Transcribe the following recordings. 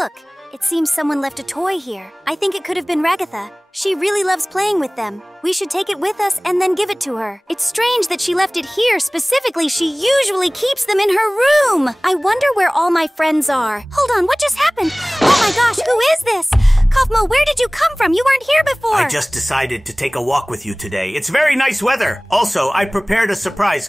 Look, it seems someone left a toy here. I think it could have been Ragatha. She really loves playing with them. We should take it with us and then give it to her. It's strange that she left it here specifically. She usually keeps them in her room. I wonder where all my friends are. Hold on, what just happened? Oh my gosh, who is this? Kaufmo, where did you come from? You weren't here before. I just decided to take a walk with you today. It's very nice weather. Also, I prepared a surprise.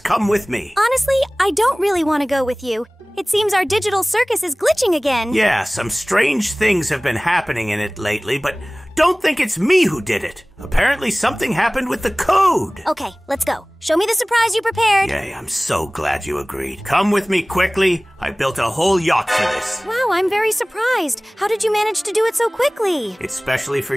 Come with me. Honestly, I don't really want to go with you. It seems our digital circus is glitching again. Yeah, some strange things have been happening in it lately, but don't think it's me who did it. Apparently, something happened with the code. Okay, let's go. Show me the surprise you prepared. Yay, I'm so glad you agreed. Come with me quickly. I built a whole yacht for this. Wow, I'm very surprised. How did you manage to do it so quickly? It's specially for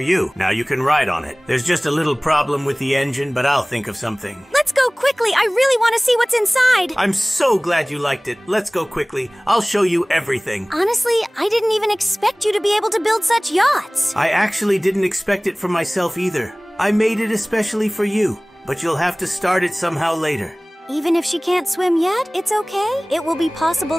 you. Now you can ride on it. There's just a little problem with the engine, but I'll think of something. Let's go quickly. I really want to see what's inside. I'm so glad you liked it. Let's go quickly. I'll show you everything. Honestly, I didn't even expect you to be able to build such yachts. I actually didn't expect it for myself either. I made it especially for you, but you'll have to start it somehow later. Even if she can't swim yet, it's okay. It will be possible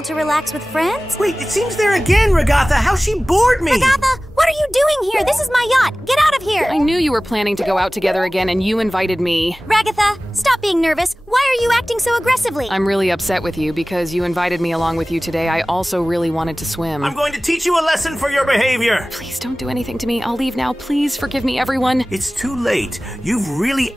to relax with friends. Wait, it seems there again, Ragatha. How she bored me! Ragatha, what are you doing here? This is my yacht. Get out of here. I knew you were planning to go out together again and you invited me. Ragatha, stop being nervous. Why are you acting so aggressively? I'm really upset with you because you invited me along with you today. I also really wanted to swim. I'm going to teach you a lesson for your behavior. Please don't do anything to me. I'll leave now. Please forgive me, everyone. It's too late. You've really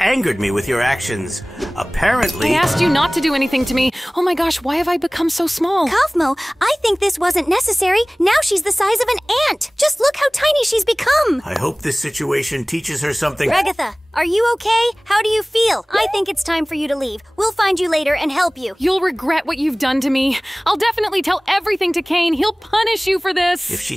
angered me with your actions. Apparently. I asked you not to do anything to me. Oh my gosh, why have I become so small? Kaufmo, I think this wasn't necessary. Now she's the size of an ant. Just look how tiny she's become. I hope this situation teaches her something. Ragatha, are you okay? How do you feel? I think it's time for you to leave. We'll find you later and help you. You'll regret what you've done to me. I'll definitely tell everything to Caine. He'll punish you for this. If she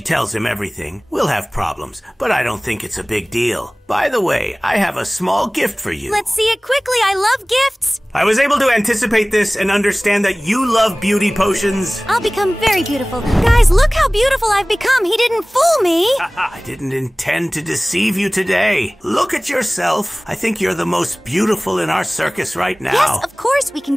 tells him everything, we'll have problems, but I don't think it's a big deal. By the way, I have a small gift for you. Let's see it quickly. I love gifts. I was able to anticipate this and understand that you love beauty potions. I'll become very beautiful. Guys, look how beautiful I've become. He didn't fool me. I didn't intend to deceive you today. Look at yourself. I think you're the most beautiful in our circus right now. Yes, of course we can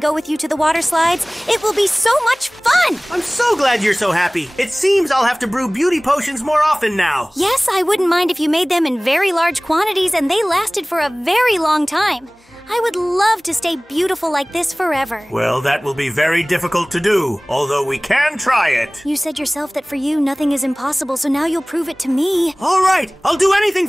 go with you to the water slides. It will be so much fun. I'm so glad you're so happy. It seems I'll have to brew beauty potions more often now. Yes, I wouldn't mind if you made them in very large quantities and they lasted for a very long time. I would love to stay beautiful like this forever. Well, that will be very difficult to do, although we can try it. You said yourself that for you nothing is impossible, so now you'll prove it to me. All right, I'll do anything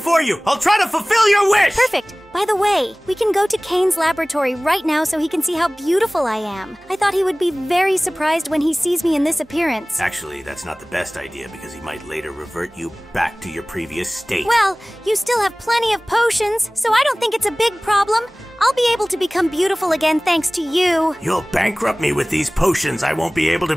for you. I'll try to fulfill your wish. Perfect. By the way, we can go to Caine's laboratory right now so he can see how beautiful I am. I thought he would be very surprised when he sees me in this appearance. Actually, that's not the best idea because he might later revert you back to your previous state. Well, you still have plenty of potions, so I don't think it's a big problem. I'll be able to become beautiful again thanks to you. You'll bankrupt me with these potions. I won't be able to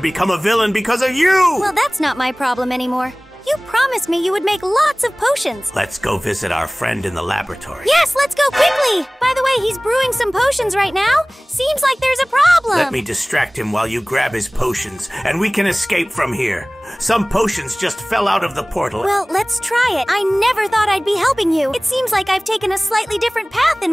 become a villain because of you. Well, that's not my problem anymore. You promised me you would make lots of potions. Let's go visit our friend in the laboratory. Yes, let's go quickly. By the way, he's brewing some potions right now. Seems like there's a problem. Let me distract him while you grab his potions, and we can escape from here. Some potions just fell out of the portal. Well, let's try it. I never thought I'd be helping you. It seems like I've taken a slightly different path in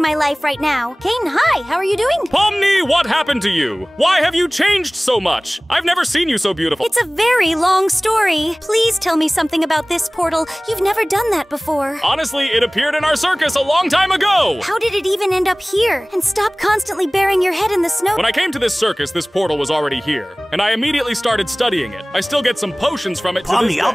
my life right now. Caine, hi. How are you doing? Pomni, what happened to you? Why have you changed so much? I've never seen you so beautiful. It's a very long story. Please tell me something about this portal. You've never done that before. Honestly, it appeared in our circus a long time ago. How did it even end up here? And stop constantly burying your head in the snow. When I came to this circus, this portal was already here, and I immediately started studying it. I still get some potions from it to Pomni, I'll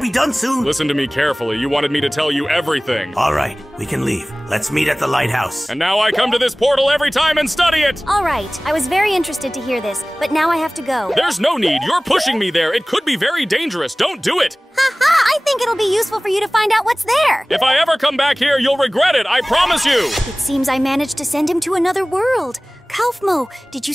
be done soon. Listen to me carefully. You wanted me to tell you everything. All right, we can leave. Let's meet at the lighthouse. And now I come to this portal every time and study it. All right. I was very interested to hear this, but now I have to go. There's no need. You're pushing me there. It could be very dangerous. Don't do it. Haha, I think it'll be useful for you to find out what's there. If I ever come back here, you'll regret it. I promise you. It seems I managed to send him to another world. Kaufmo, did you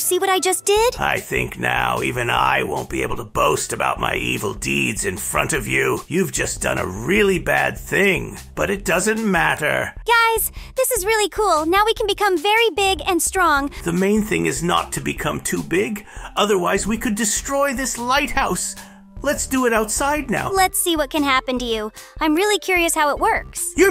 see what I just did? I think now even I won't be able to boast about my evil deeds in front of you. You've just done a really bad thing, but it doesn't matter. Guys, this is really cool. Now we can become very big and strong. The main thing is not to become too big, otherwise, we could destroy this lighthouse. Let's do it outside now. Let's see what can happen to you. I'm really curious how it works. Your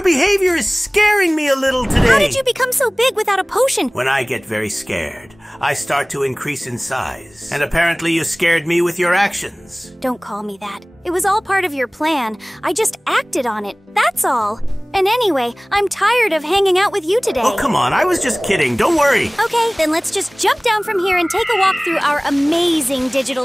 behavior is scaring me a little today. How did you become so big without a potion? When I get very scared, I start to increase in size. And apparently you scared me with your actions. Don't call me that. It was all part of your plan. I just acted on it. That's all. And anyway, I'm tired of hanging out with you today. Oh, come on. I was just kidding. Don't worry. Okay, then let's just jump down from here and take a walk through our amazing digital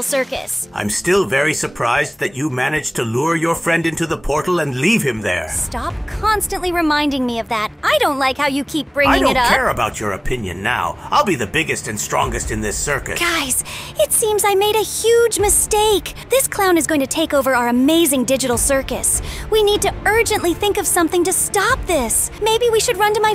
circus. I'm still very surprised that you managed to lure your friend into the portal and leave him there. Stop constantly reminding me of that. I don't like how you keep bringing it up. I don't care about your opinion now. I'll be the biggest and strongest in this circus. Guys, it seems I made a huge mistake. This clown is going to take over our amazing digital circus. We need to urgently think of something to stop this. Maybe we should run to my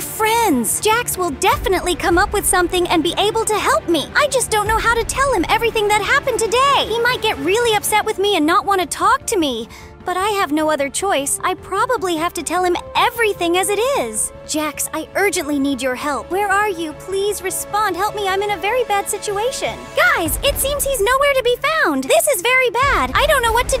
friends. Jax will definitely come up with something and be able to help me. I just don't know how to tell him everything that happened today. He might get really upset with me and not want to talk to me. But I have no other choice. I probably have to tell him everything as it is. Jax, I urgently need your help. Where are you? Please respond. Help me. I'm in a very bad situation. Guys, it seems he's nowhere to be found. This is very bad. I don't know what to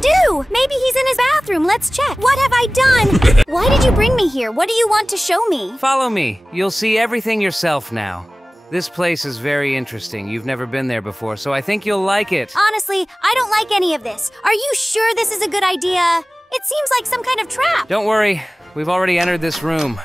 do. Maybe he's in his bathroom. Let's check. What have I done? Why did you bring me here? What do you want to show me? Follow me. You'll see everything yourself now. This place is very interesting. You've never been there before, so I think you'll like it. Honestly, I don't like any of this. Are you sure this is a good idea? It seems like some kind of trap. Don't worry, we've already entered this room.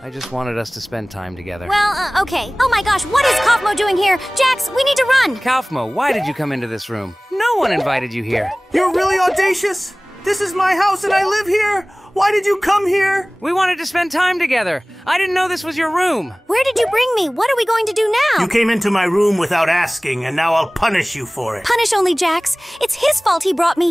I just wanted us to spend time together. Well, uh, okay. Oh my gosh, what is Kaufmo doing here? Jax, we need to run. Kaufmo, why did you come into this room? No one invited you here. You're really audacious? This is my house and I live here? Why did you come here? We wanted to spend time together. I didn't know this was your room. Where did you bring me? What are we going to do now? You came into my room without asking, and now I'll punish you for it. Punish only Jax. It's his fault he brought me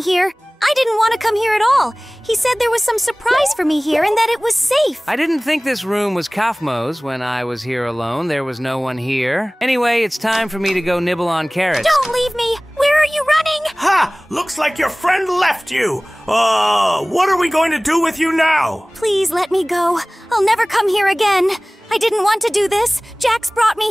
here. I didn't want to come here at all. He said there was some surprise for me here and that it was safe. I didn't think this room was Kaufmo's when I was here alone. There was no one here. Anyway, it's time for me to go nibble on carrots. Don't leave me. Where are you running? Ha! Looks like your friend left you. Uh, what are we going to do with you now? Please let me go. I'll never come here again. I didn't want to do this. Jax brought me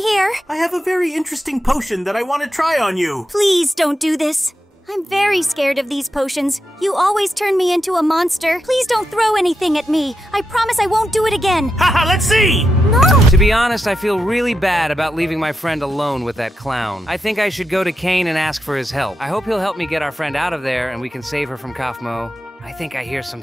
here. I have a very interesting potion that I want to try on you. Please don't do this. I'm very scared of these potions. You always turn me into a monster. Please don't throw anything at me. I promise I won't do it again. Haha, let's see! No! To be honest, I feel really bad about leaving my friend alone with that clown. I think I should go to Caine and ask for his help. I hope he'll help me get our friend out of there and we can save her from Kaufmo. I think I hear some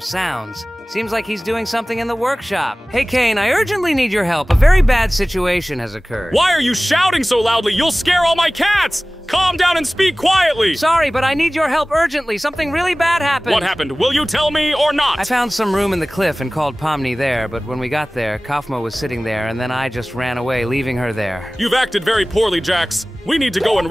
sounds. Seems like he's doing something in the workshop. Hey, Caine, I urgently need your help. A very bad situation has occurred. Why are you shouting so loudly? You'll scare all my cats! Calm down and speak quietly! Sorry, but I need your help urgently. Something really bad happened. What happened? Will you tell me or not? I found some room in the cliff and called Pomni there, but when we got there, Kaufmo was sitting there, and then I just ran away, leaving her there. You've acted very poorly, Jax. We need to go and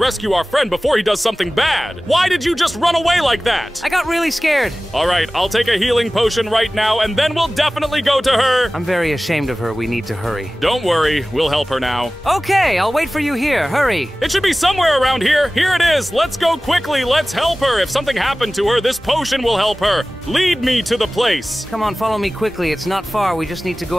rescue our friend before he does something bad. Why did you just run away like that? I got really scared. All right, I'll take a healing potion right now, and then we'll definitely go to her. I'm very ashamed of her. We need to hurry. Don't worry, we'll help her now. Okay, I'll wait for you here. Hurry. It should be somewhere around here. Here Here it is. Let's go quickly. Let's help her. If something happened to her, this potion will help her. Lead me to the place. Come on, follow me quickly. It's not far. We just need to go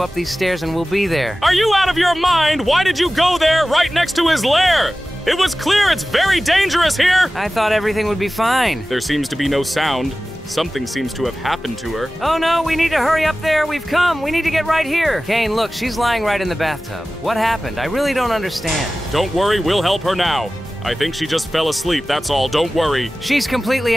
up these stairs and we'll be there. Are you out of your mind? Why did you go there right next to his lair? It was clear it's very dangerous here. I thought everything would be fine. There seems to be no sound. Something seems to have happened to her. Oh no, we need to hurry up there. We've come. We need to get right here. Caine, look, she's lying right in the bathtub. What happened? I really don't understand. Don't worry, we'll help her now. I think she just fell asleep, that's all. Don't worry. She's completely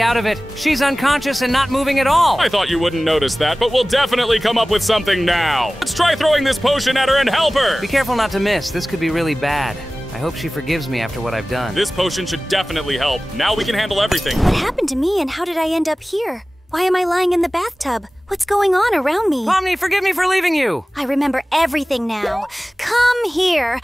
out of it. She's unconscious and not moving at all. I thought you wouldn't notice that, but we'll definitely come up with something now. Let's try throwing this potion at her and help her. Be careful not to miss. This could be really bad. I hope she forgives me after what I've done. This potion should definitely help. Now we can handle everything. What happened to me and how did I end up here? Why am I lying in the bathtub? What's going on around me? Pomni, forgive me for leaving you. I remember everything now. Come here.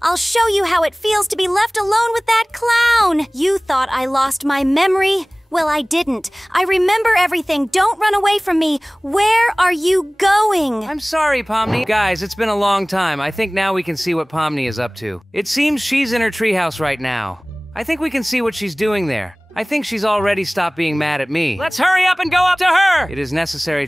I'll show you how it feels to be left alone with that clown. You thought I lost my memory? Well, I didn't. I remember everything. Don't run away from me. Where are you going? I'm sorry, Pomni. Guys, it's been a long time. I think now we can see what Pomni is up to. It seems she's in her treehouse right now. I think we can see what she's doing there. I think she's already stopped being mad at me. Let's hurry up and go up to her! It is necessary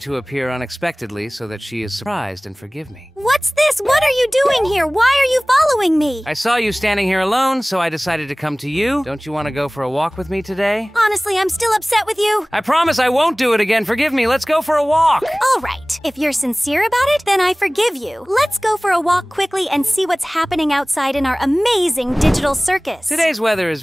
to appear unexpectedly so that she is surprised and forgive me. What's What's this? What are you doing here? Why are you following me? I saw you standing here alone, so I decided to come to you. Don't you want to go for a walk with me today? Honestly, I'm still upset with you. I promise I won't do it again. Forgive me. Let's go for a walk. All right. If you're sincere about it, then I forgive you. Let's go for a walk quickly and see what's happening outside in our amazing digital circus. Today's weather is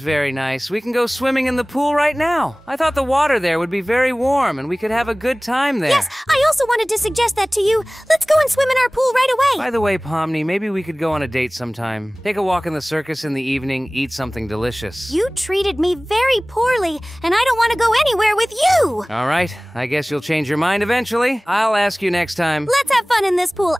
very nice. We can go swimming in the pool right now. I thought the water there would be very warm and we could have a good time there. Yes, I also wanted to suggest that to you. Let's go and swim in our pool right away. By the way, Pomni, maybe we could go on a date sometime. Take a walk in the circus in the evening, eat something delicious. You treated me very poorly, and I don't want to go anywhere with you. All right, I guess you'll change your mind eventually. I'll ask you next time. Let's have fun in this pool.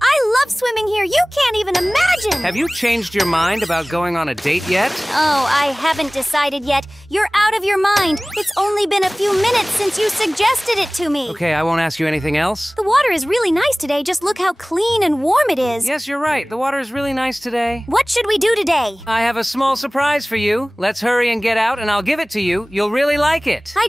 I love swimming here. You can't even imagine. Have you changed your mind about going on a date yet? Oh, I haven't decided yet. You're out of your mind. It's only been a few minutes since you suggested it to me. Okay, I won't ask you anything else. The water is really nice today. Just look how clean and warm it is. Yes, you're right. The water is really nice today. What should we do today? I have a small surprise for you. Let's hurry and get out, and I'll give it to you. You'll really like it. I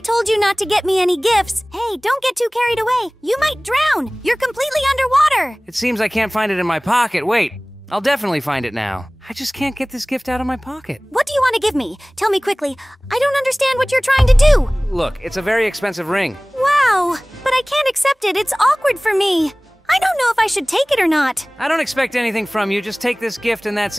told you not to get me any gifts. Hey, don't get too carried away. You might drown. You're completely underwater. It seems I can't find it in my pocket. Wait, I'll definitely find it now. I just can't get this gift out of my pocket. What do you want to give me? Tell me quickly. I don't understand what you're trying to do. Look, it's a very expensive ring. Wow, but I can't accept it. It's awkward for me. I don't know if I should take it or not. I don't expect anything from you. Just take this gift and that's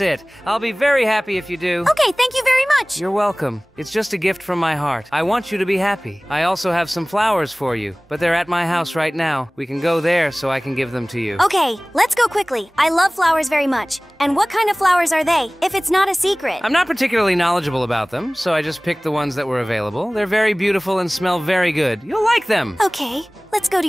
it. I'll be very happy if you do. Okay, thank you very much. You're welcome. It's just a gift from my heart. I want you to be happy. I also have some flowers for you, but they're at my house right now. We can go there so I can give them to you. Okay, let's go quickly. I love flowers very much. And what kind of flowers are they, if it's not a secret? I'm not particularly knowledgeable about them, so I just picked the ones that were available. They're very beautiful and smell very good. You'll like them. Okay, let's go to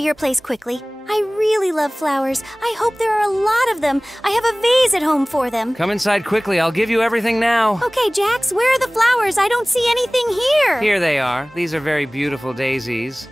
your place quickly. I really love flowers. I hope there are a lot of them. I have a vase at home for them. Come inside quickly. I'll give you everything now. Okay, Jax, where are the flowers? I don't see anything here. Here they are. These are very beautiful daisies.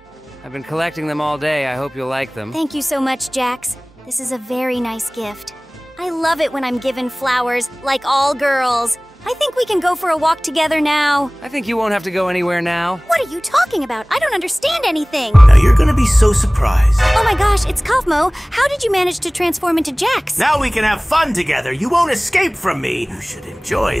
I've been collecting them all day. I hope you'll like them. Thank you so much, Jax. This is a very nice gift. I love it when I'm given flowers, like all girls. I think we can go for a walk together now. I think you won't have to go anywhere now. What are you talking about? I don't understand anything. Now you're gonna be so surprised. Oh my gosh, it's Kaufmo. How did you manage to transform into Jax? Now we can have fun together. You won't escape from me. You should enjoy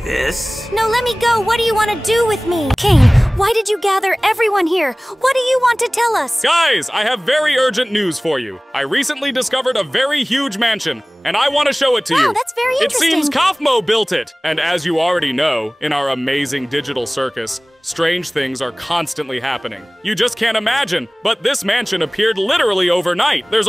this. No, let me go. What do you want to do with me? King, why did you gather everyone here? What do you want to tell us? Guys, I have very urgent news for you. I recently discovered a very huge mansion, and I want to show it to Wow, you. that's very interesting. It seems interesting. Kaufmo built it. And as you already know, in our amazing digital circus, strange things are constantly happening. You just can't imagine. But this mansion appeared literally overnight. There's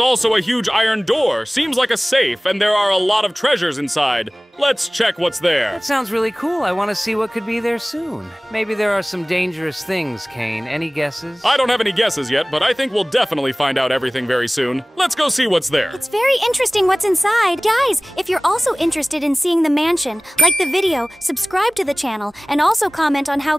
also a huge iron door, seems like a safe, and there are a lot of treasures inside. Let's check what's there. That sounds really cool. I want to see what could be there soon. Maybe there are some dangerous things, Caine. Any guesses? I don't have any guesses yet, but I think we'll definitely find out everything very soon. Let's go see what's there. It's very interesting what's inside. Guys, if you're also interested in seeing the mansion, like the video, subscribe to the channel, and also comment on how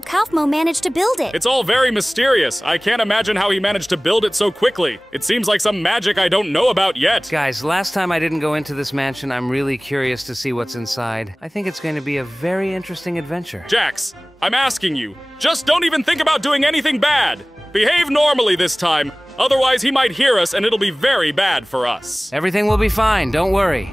Kaufmo managed to build it. It's all very mysterious. I can't imagine how he managed to build it so quickly. It seems like some magic I don't know about yet. Guys, last time I didn't go into this mansion, I'm really curious to see what's inside. I think it's going to be a very interesting adventure. Jax, I'm asking you, just don't even think about doing anything bad. Behave normally this time, otherwise, he might hear us and it'll be very bad for us. Everything will be fine, don't worry.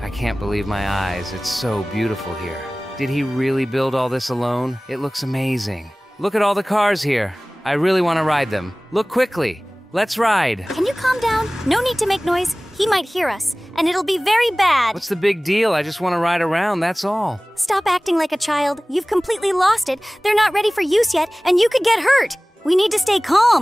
I can't believe my eyes. It's so beautiful here. Did he really build all this alone? It looks amazing. Look at all the cars here. I really want to ride them. Look quickly. Let's ride. Can you calm down? No need to make noise. He might hear us, and it'll be very bad. What's the big deal? I just want to ride around, that's all. Stop acting like a child. You've completely lost it. They're not ready for use yet, and you could get hurt. We need to stay calm.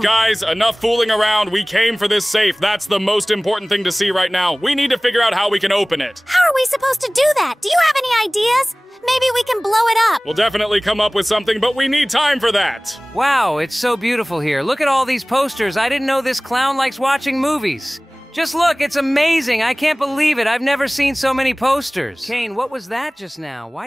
Guys, enough fooling around. We came for this safe. That's the most important thing to see right now. We need to figure out how we can open it. How are we supposed to do that? Do you have any ideas? Maybe we can blow it up. We'll definitely come up with something, but we need time for that. Wow, it's so beautiful here. Look at all these posters. I didn't know this clown likes watching movies. Just look, it's amazing. I can't believe it. I've never seen so many posters. Caine, what was that just now? Why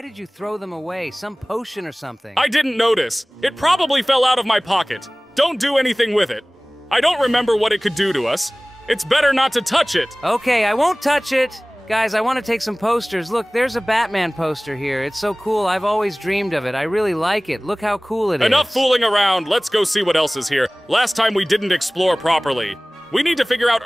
did you throw them away? Some potion or something? I didn't notice. It probably fell out of my pocket. Don't do anything with it. I don't remember what it could do to us. It's better not to touch it. Okay, I won't touch it. Guys, I want to take some posters. Look, there's a Batman poster here. It's so cool. I've always dreamed of it. I really like it. Look how cool it is. Enough fooling around. Let's go see what else is here. Last time we didn't explore properly. We need to figure out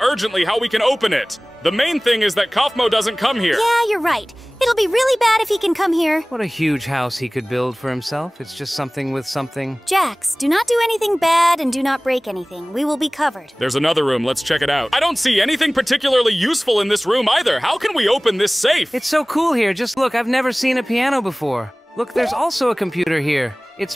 urgently how we can open it. The main thing is that Kaufmo doesn't come here. Yeah, you're right. It'll be really bad if he can come here. What a huge house he could build for himself. It's just something with something. Jax, do not do anything bad and do not break anything. We will be covered. There's another room. Let's check it out. I don't see anything particularly useful in this room either. How can we open this safe? It's so cool here. Just look, I've never seen a piano before. Look, there's also a computer here. It's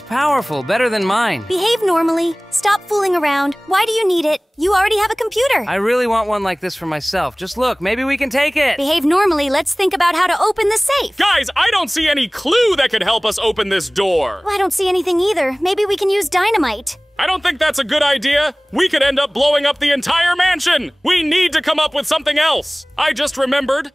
powerful, better than mine. Behave normally. Stop fooling around. Why do you need it? You already have a computer. I really want one like this for myself. Just look, maybe we can take it. Behave normally. Let's think about how to open the safe. Guys, I don't see any clue that could help us open this door. Well, I don't see anything either. Maybe we can use dynamite. I don't think that's a good idea. We could end up blowing up the entire mansion. We need to come up with something else. I just remembered.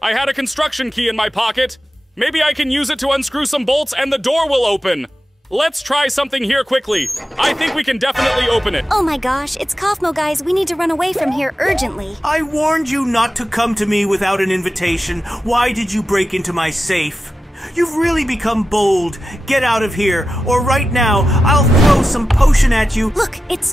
I had a construction key in my pocket. Maybe I can use it to unscrew some bolts and the door will open. Let's try something here quickly. I think we can definitely open it. Oh my gosh, it's Kaufmo, guys. We need to run away from here urgently. I warned you not to come to me without an invitation. Why did you break into my safe? You've really become bold. Get out of here, or right now, I'll throw some potion at you. Look, it's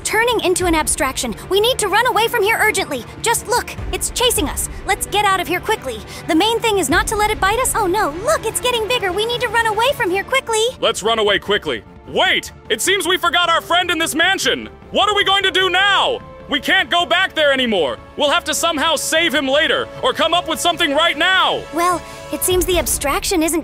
turning into an abstraction. We need to run away from here urgently. Just look, it's chasing us. Let's get out of here quickly. The main thing is not to let it bite us. Oh no, look, it's getting bigger. We need to run away from here quickly. Let's run away quickly. Wait! It seems we forgot our friend in this mansion! What are we going to do now? We can't go back there anymore! We'll have to somehow save him later, or come up with something right now! Well, it seems the abstraction isn't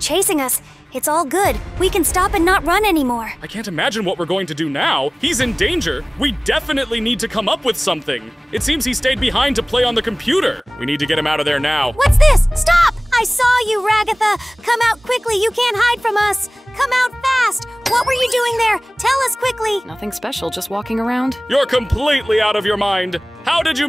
chasing us. It's all good. We can stop and not run anymore. I can't imagine what we're going to do now. He's in danger. We definitely need to come up with something. It seems he stayed behind to play on the computer. We need to get him out of there now. What's this? Stop! I saw you, Ragatha! Come out quickly, you can't hide from us! Come out fast! What were you doing there? Tell us quickly! Nothing special, just walking around. You're completely out of your mind. How did you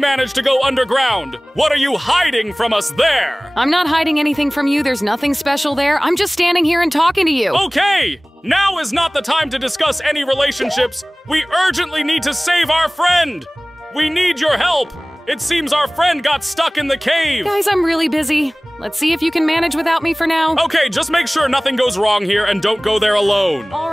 manage to go underground? What are you hiding from us there? I'm not hiding anything from you. There's nothing special there. I'm just standing here and talking to you. Okay! Now is not the time to discuss any relationships. We urgently need to save our friend. We need your help. It seems our friend got stuck in the cave. Guys, I'm really busy. Let's see if you can manage without me for now. Okay, just make sure nothing goes wrong here and don't go there alone. All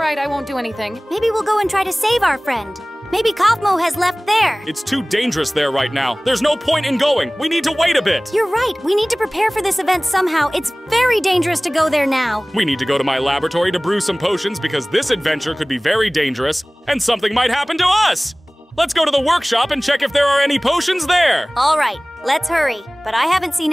right, I won't do anything. Maybe we'll go and try to save our friend. Maybe Kaufmo has left there. It's too dangerous there right now. There's no point in going. We need to wait a bit. You're right. We need to prepare for this event somehow. It's very dangerous to go there now. We need to go to my laboratory to brew some potions because this adventure could be very dangerous and something might happen to us. Let's go to the workshop and check if there are any potions there. All right, let's hurry. But I haven't seen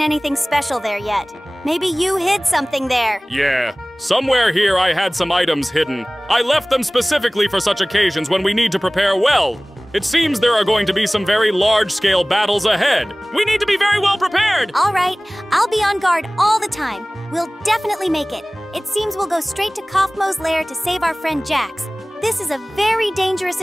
anything special there yet. Maybe you hid something there. Yeah, somewhere here I had some items hidden. I left them specifically for such occasions when we need to prepare well. It seems there are going to be some very large scale battles ahead. We need to be very well prepared. All right, I'll be on guard all the time. We'll definitely make it. It seems we'll go straight to Kaufmo's lair to save our friend Jax. This is a very dangerous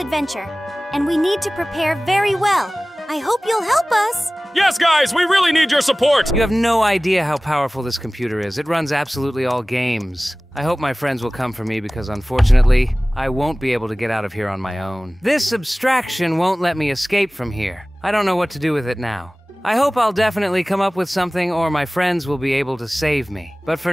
adventure, and we need to prepare very well. I hope you'll help us. Yes, guys, we really need your support. You have no idea how powerful this computer is. It runs absolutely all games. I hope my friends will come for me because unfortunately, I won't be able to get out of here on my own. This abstraction won't let me escape from here. I don't know what to do with it now. I hope I'll definitely come up with something or my friends will be able to save me. But for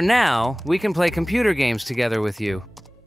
now, we can play computer games together with you.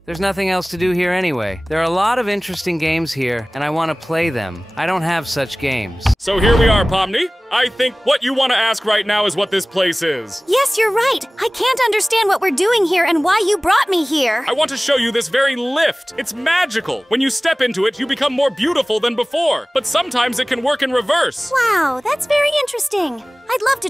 There's nothing else to do here anyway. There are a lot of interesting games here, and I want to play them. I don't have such games. So here we are, Pomni. I think what you want to ask right now is what this place is. Yes, you're right. I can't understand what we're doing here and why you brought me here. I want to show you this very lift. It's magical. When you step into it, you become more beautiful than before. But sometimes it can work in reverse. Wow, that's very interesting. I'd love to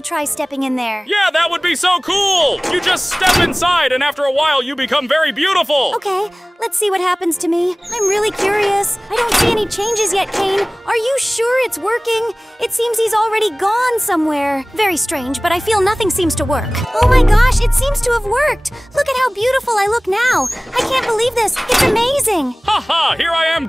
try stepping in there. Yeah, that would be so cool. You just step inside, and after a while, you become very beautiful. Okay, let's see what happens to me. I'm really curious. I don't see any changes yet, Caine. Are you sure it's working? It seems he's already gone somewhere. Very strange, but I feel nothing seems to work. Oh my gosh, it seems to have worked. Look at how beautiful I look now. I can't believe this. It's amazing. Ha ha, here I am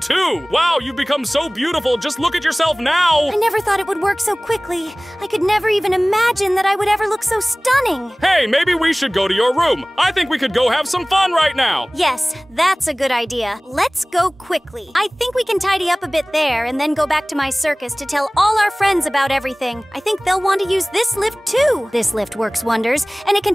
too. Wow, you've become so beautiful. Just look at yourself now. I never thought it would work so quickly. I could never even imagine that I would ever look so stunning. Hey, maybe we should go to your room. I think we could go have some fun right now. Yes, that's a good idea. Let's go quickly. I think we can tidy up a bit there and then go back to my circus to tell all our friends about everything. everything. I think they'll want to use this lift too. This lift works wonders, and it can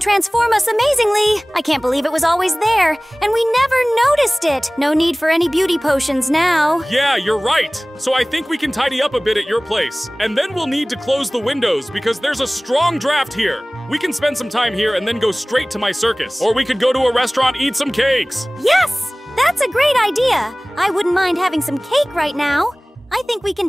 transform us amazingly. I can't believe it was always there, and we never noticed it. No need for any beauty potions now. Yeah, you're right. So I think we can tidy up a bit at your place. And then we'll need to close the windows because there's a strong draft here. We can spend some time here and then go straight to my circus. Or we could go to a restaurant, eat some cakes. Yes! That's a great idea. I wouldn't mind having some cake right now. I think we can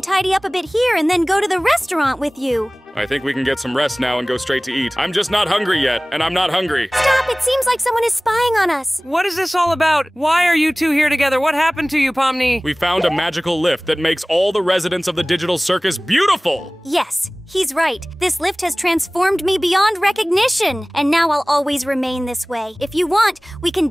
tidy up a bit here and then go to the restaurant with you. I think we can get some rest now and go straight to eat. I'm just not hungry yet, and I'm not hungry. Stop! It seems like someone is spying on us. What is this all about? Why are you two here together? What happened to you, Pomni? We found a magical lift that makes all the residents of the digital circus beautiful. Yes, he's right. This lift has transformed me beyond recognition, and now I'll always remain this way. If you want, we can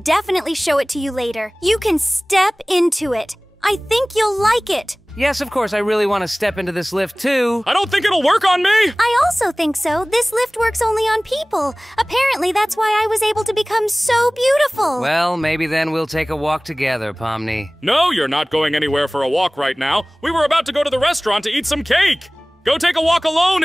definitely show it to you later. You can step into it. I think you'll like it. Yes, of course, I really want to step into this lift too. I don't think it'll work on me. I also think so. This lift works only on people. Apparently, that's why I was able to become so beautiful. Well, maybe then we'll take a walk together, Pomni. No, you're not going anywhere for a walk right now. We were about to go to the restaurant to eat some cake. Go take a walk alone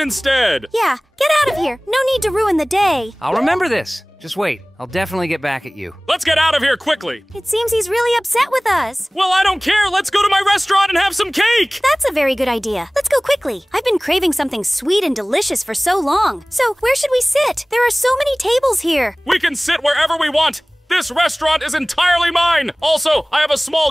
instead. yeah, get out of here. No need to ruin the day. I'll remember this. Just wait. I'll definitely get back at you. Let's get out of here quickly. It seems he's really upset with us. Well, I don't care. Let's go to my restaurant and have some cake. That's a very good idea. Let's go quickly. I've been craving something sweet and delicious for so long. So, where should we sit? There are so many tables here. We can sit wherever we want. This restaurant is entirely mine. Also, I have a small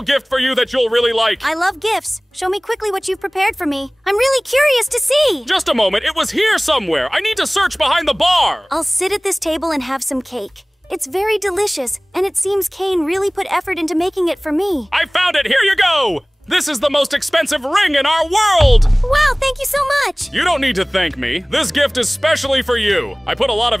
gift for you that you'll really like. I love gifts. Show me quickly what you've prepared for me. I'm really curious to see. Just a moment. It was here somewhere. I need to search behind the bar. I'll sit at this table and have some cake. It's very delicious, and it seems Caine really put effort into making it for me. I found it. Here you go. This is the most expensive ring in our world. Wow, thank you so much. You don't need to thank me. This gift is specially for you. I put a lot of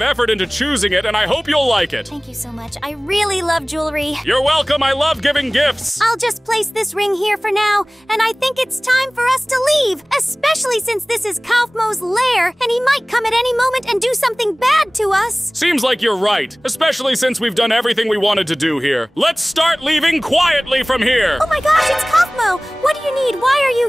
effort into choosing it, and I hope you'll like it. Thank you so much. I really love jewelry. You're welcome. I love giving gifts. I'll just place this ring here for now, and I think it's time for us to leave, especially since this is Kaufmo's lair, and he might come at any moment and do something bad to us. Seems like you're right, especially since we've done everything we wanted to do here. Let's start leaving quietly from here. Oh my gosh, it's Kaufmo! What do you need? Why are you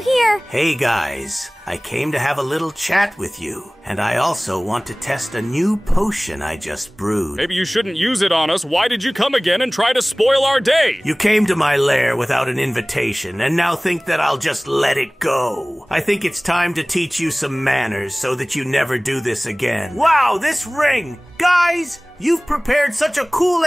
here? Hey guys, I came to have a little chat with you, and I also want to test a new potion I just brewed. Maybe you shouldn't use it on us. Why did you come again and try to spoil our day? You came to my lair without an invitation, and now think that I'll just let it go. I think it's time to teach you some manners so that you never do this again. Wow, this ring! Guys, you've prepared such a cool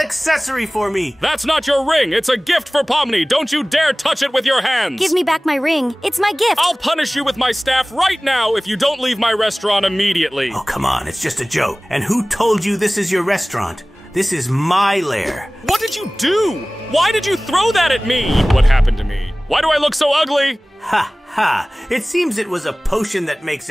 accessory for me! That's not your ring. It's a gift for Pomni. Don't you dare touch it with your hands. Give me back my ring. It's my gift. I'll punish you with my staff right now if you don't leave my restaurant immediately. Oh, come on, it's just a joke. And who told you this is your restaurant? This is my lair. What did you do? Why did you throw that at me? What happened to me? Why do I look so ugly? Ha ha! It seems it was a potion that makes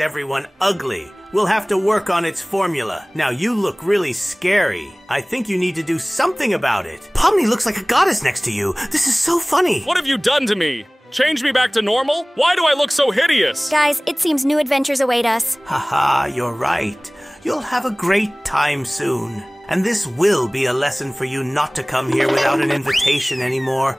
everyone ugly. We'll have to work on its formula. Now, you look really scary. I think you need to do something about it. Pomni looks like a goddess next to you. This is so funny. What have you done to me? Change me back to normal? Why do I look so hideous? Guys, it seems new adventures await us. Haha, you're right. You'll have a great time soon. And this will be a lesson for you not to come here without an invitation anymore.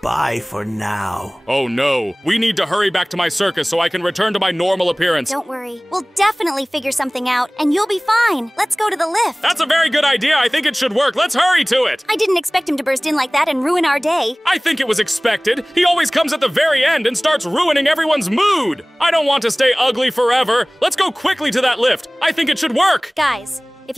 Bye for now. Oh no, we need to hurry back to my circus so I can return to my normal appearance. Don't worry. We'll definitely figure something out, and you'll be fine. Let's go to the lift. That's a very good idea. I think it should work. Let's hurry to it. I didn't expect him to burst in like that and ruin our day. I think it was expected. He always comes at the very end and starts ruining everyone's mood. I don't want to stay ugly forever. Let's go quickly to that lift. I think it should work. Guys, if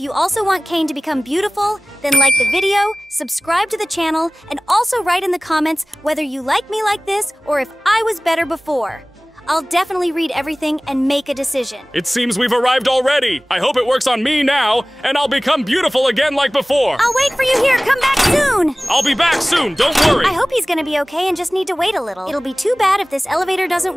you also want Caine to become beautiful, then like the video, subscribe to the channel, and also write in the comments whether you like me like this or if I was better before. I'll definitely read everything and make a decision. It seems we've arrived already. I hope it works on me now, and I'll become beautiful again like before. I'll wait for you here. Come back soon. I'll be back soon. Don't worry. I hope he's gonna be okay and just need to wait a little. It'll be too bad if this elevator doesn't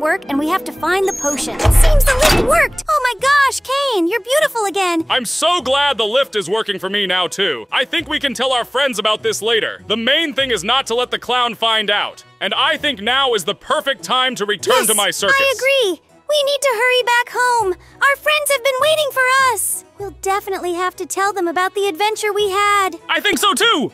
work and we have to find the potion. Seems the lift worked. Oh my gosh, Caine, you're beautiful again. I'm so glad the lift is working for me now, too. I think we can tell our friends about this later. The main thing is not to let the clown find out. And I think now is the perfect time to return Yes, to my circus. I agree. We need to hurry back home. Our friends have been waiting for us. We'll definitely have to tell them about the adventure we had. I think so too!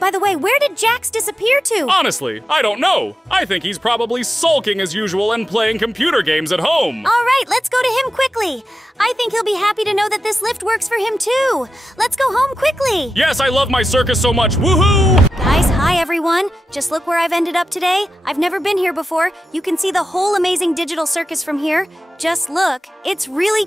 By the way, where did Jax disappear to? Honestly, I don't know. I think he's probably sulking as usual and playing computer games at home. All right, let's go to him quickly. I think he'll be happy to know that this lift works for him too. Let's go home quickly. Yes, I love my circus so much. Woohoo! Guys, hi everyone. Just look where I've ended up today. I've never been here before. You can see the whole amazing digital circus from here. Just look. It's really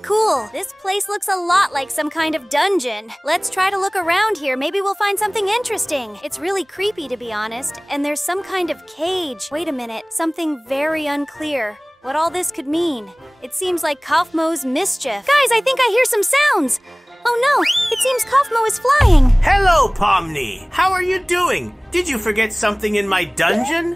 cool. This place looks a lot like some kind of dungeon. Let's try to look around here. Maybe we'll find something interesting. It's really creepy to be honest, and there's some kind of cage. Wait a minute, something very unclear. What all this could mean. It seems like Kaufmo's mischief. Guys, I think I hear some sounds. Oh no, it seems Kaufmo is flying. Hello, Pomni. How are you doing? Did you forget something in my dungeon?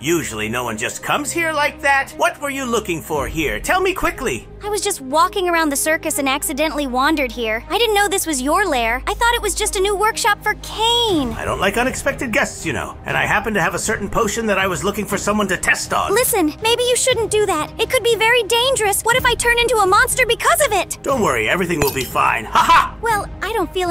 Usually no one just comes here like that. What were you looking for here? Tell me quickly. I was just walking around the circus and accidentally wandered here. I didn't know this was your lair. I thought it was just a new workshop for Caine. I don't like unexpected guests, you know. And I happen to have a certain potion that I was looking for someone to test on. Listen, maybe you shouldn't do that. It could be very dangerous. What if I turn into a monster because of it? Don't worry, everything will be fine. Ha ha! Well, I don't feel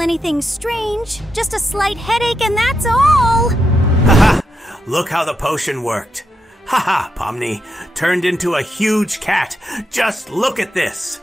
anything strange. Just a slight headache, and that's all. Look how the potion worked. Haha, Pomni, turned into a huge cat. Just look at this.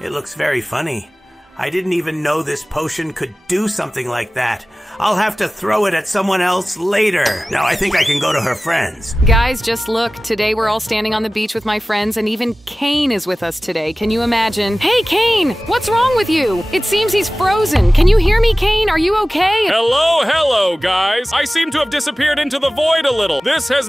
It looks very funny. I didn't even know this potion could do something like that. I'll have to throw it at someone else later. Now I think I can go to her friends. Guys, just look. Today we're all standing on the beach with my friends, and even Caine is with us today. Can you imagine? Hey, Caine! What's wrong with you? It seems he's frozen. Can you hear me, Caine? Are you okay? Hello, hello, guys. I seem to have disappeared into the void a little. This has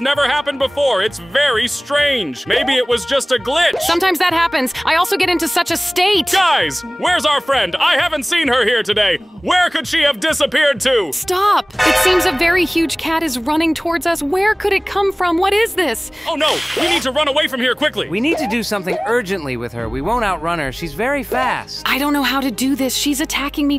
never happened before. It's very strange. Maybe it was just a glitch. Sometimes that happens. I also get into such a state. Guys, where's our friend? I haven't seen her here today. Where could she have disappeared to? Stop! It seems a very huge cat is running towards us. Where could it come from? What is this? Oh no, we need to run away from here quickly. We need to do something urgently with her. We won't outrun her. She's very fast. I don't know how to do this. She's attacking me.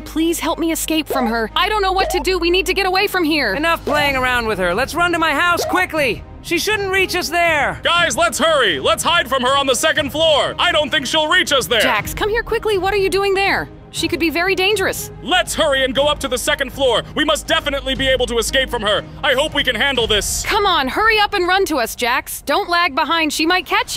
Please help me escape from her. I don't know what to do. We need to get away from here. Enough playing around with her. Let's run to my house quickly. She shouldn't reach us there. Guys, let's hurry. Let's hide from her on the second floor. I don't think she'll reach us there. Jax, come here quickly. What are you doing there? She could be very dangerous. Let's hurry and go up to the second floor. We must definitely be able to escape from her. I hope we can handle this. Come on, hurry up and run to us, Jax. Don't lag behind. She might catch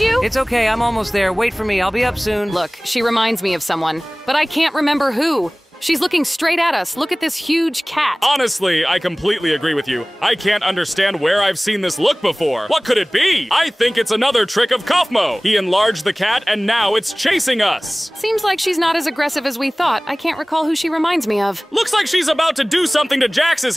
you. It's okay. I'm almost there. Wait for me. I'll be up soon. Look, she reminds me of someone, but I can't remember who. She's looking straight at us. Look at this huge cat. Honestly, I completely agree with you. I can't understand where I've seen this look before. What could it be? I think it's another trick of Kaufmo. He enlarged the cat and now it's chasing us. Seems like she's not as aggressive as we thought. I can't recall who she reminds me of. Looks like she's about to do something to Jax's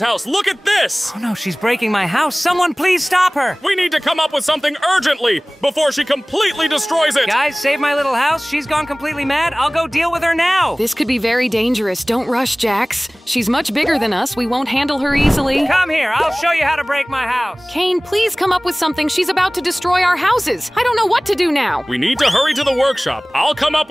house. Look at this. Oh no, she's breaking my house. Someone please stop her. We need to come up with something urgently before she completely destroys it. Guys, save my little house. She's gone completely mad. I'll go deal with her now. This could be very dangerous. Don't rush, Jax. She's much bigger than us. We won't handle her easily. Come here. I'll show you how to break my house. Caine, please come up with something. She's about to destroy our houses. I don't know what to do now. We need to hurry to the workshop. I'll come up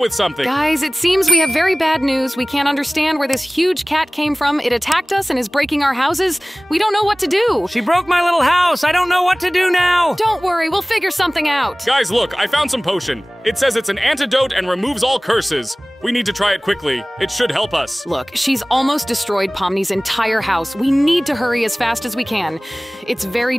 with something. Guys, it seems we have very bad news. We can't understand where this huge cat came from. It attacked us and is breaking our houses. We don't know what to do. She broke my little house. I don't know what to do now. Don't worry, we'll figure something out. Guys, look, I found some potion. It says it's an antidote and removes all curses. We need to try it quickly. It should help us. Look, she's almost destroyed Pomni's entire house. We need to hurry as fast as we can. It's very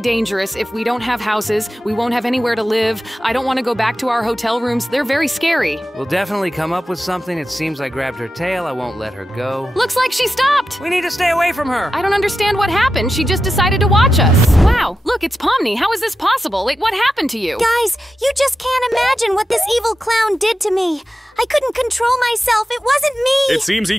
dangerous. If we don't have houses, we won't have anywhere to live. I don't want to go back to our hotel rooms. They're very scary. We'll definitely come up with something. It seems I grabbed her tail. I won't let her go. Looks like she stopped. We need to stay away from her. I don't understand what happened. She just decided to watch us. Wow, look, it's Pomni. How is this possible? Like, what happened to you? Guys, you just can't imagine what this evil clown did to me. I couldn't control myself. It wasn't me. It seems he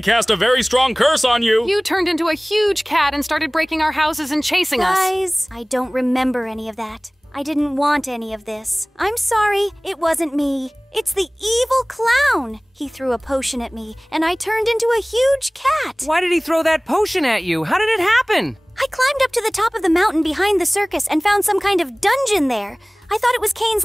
cast a very strong curse on you. You turned into a huge cat and started breaking our houses and chasing us. Guys, I don't remember any of that. I didn't want any of this. I'm sorry, it wasn't me. It's the evil clown. He threw a potion at me, and I turned into a huge cat. Why did he throw that potion at you? How did it happen? I climbed up to the top of the mountain behind the circus and found some kind of dungeon there. I thought it was Caine's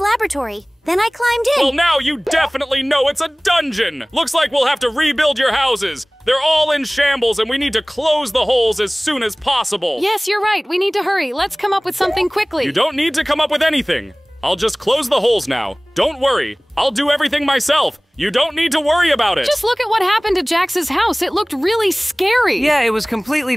laboratory. Then I climbed in. Well, now you definitely know it's a dungeon. Looks like we'll have to rebuild your houses. They're all in shambles and we need to close the holes as soon as possible. Yes, you're right. We need to hurry. Let's come up with something quickly. You don't need to come up with anything. I'll just close the holes now. Don't worry, I'll do everything myself. You don't need to worry about it. Just look at what happened to Jax's house. It looked really scary. Yeah, it was completely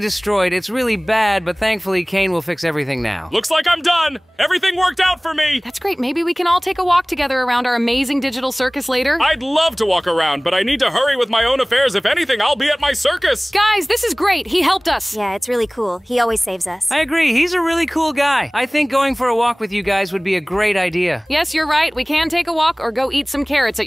destroyed. It's really bad, but thankfully Caine will fix everything now. Looks like I'm done. Everything worked out for me. That's great. Maybe we can all take a walk together around our amazing digital circus later. I'd love to walk around, but I need to hurry with my own affairs. If anything, I'll be at my circus. Guys, this is great. He helped us. Yeah, it's really cool. He always saves us. I agree, he's a really cool guy. I think going for a walk with you guys would be a great idea. Yes, you're right. We can take a walk or go eat some carrots at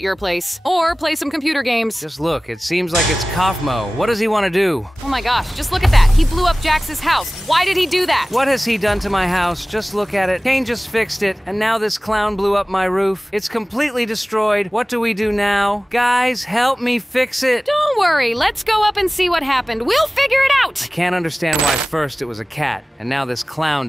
your place. Or play some computer games. Just look, it seems like it's Kaufmo. What does he want to do? Oh my gosh, just look at that. He blew up Jax's house. Why did he do that? What has he done to my house? Just look at it. Caine just fixed it, and now this clown blew up my roof. It's completely destroyed. What do we do now? Guys, help me fix it. Don't worry. Let's go up and see what happened. We'll figure it out. I can't understand why first it was a cat, and now this clown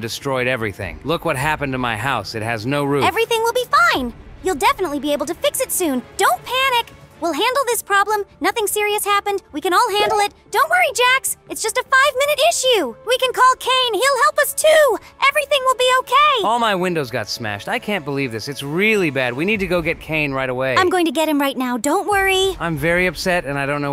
destroyed everything. Look what happened to my house. It has no roof. Everything will be fine. You'll definitely be able to fix it soon. Don't panic. We'll handle this problem. Nothing serious happened. We can all handle it. Don't worry, Jax. It's just a five minute issue. We can call Caine. He'll help us too. Everything will be okay. All my windows got smashed. I can't believe this. It's really bad. We need to go get Caine right away. I'm going to get him right now. Don't worry. I'm very upset and I don't know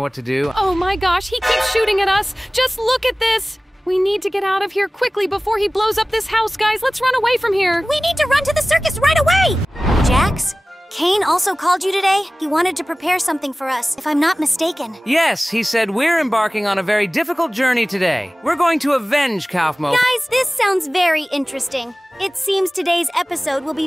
what to do. Oh my gosh, he keeps shooting at us. Just look at this. We need to get out of here quickly before he blows up this house, guys. Let's run away from here. We need to run to the circus right away. Jax? Caine also called you today? He wanted to prepare something for us, if I'm not mistaken. Yes, he said we're embarking on a very difficult journey today. We're going to avenge Kaufmo. Guys, this sounds very interesting. It seems today's episode will be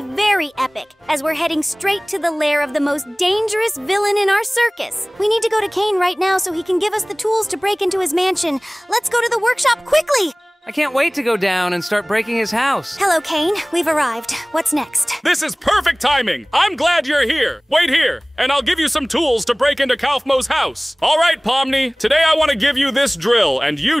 very epic, as we're heading straight to the lair of the most dangerous villain in our circus. We need to go to Caine right now so he can give us the tools to break into his mansion. Let's go to the workshop quickly! I can't wait to go down and start breaking his house. Hello, Caine. We've arrived. What's next? This is perfect timing. I'm glad you're here. Wait here, and I'll give you some tools to break into Kaufmo's house. All right, Pomni. Today I want to give you this drill, and you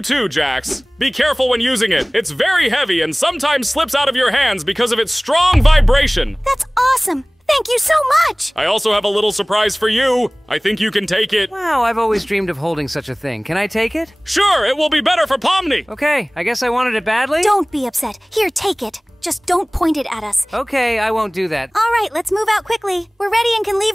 too, Jax. Be careful when using it. It's very heavy and sometimes slips out of your hands because of its strong vibration. That's awesome! Thank you so much! I also have a little surprise for you. I think you can take it. Wow, I've always dreamed of holding such a thing. Can I take it? Sure, it will be better for Pomni. Okay, I guess I wanted it badly. Don't be upset. Here, take it. Just don't point it at us. Okay, I won't do that. All right, let's move out quickly. We're ready and can leave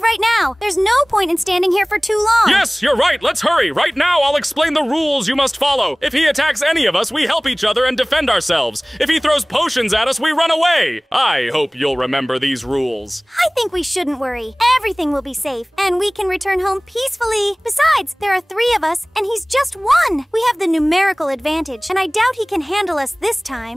right now. There's no point in standing here for too long. Yes, you're right. Let's hurry. Right now, I'll explain the rules you must follow. If he attacks any of us, we help each other and defend ourselves. If he throws potions at us, we run away. I hope you'll remember these rules. I think we shouldn't worry. Everything will be safe, and we can return home peacefully. Besides, there are three of us, and he's just one. We have the numerical advantage, and I doubt he can handle us this time.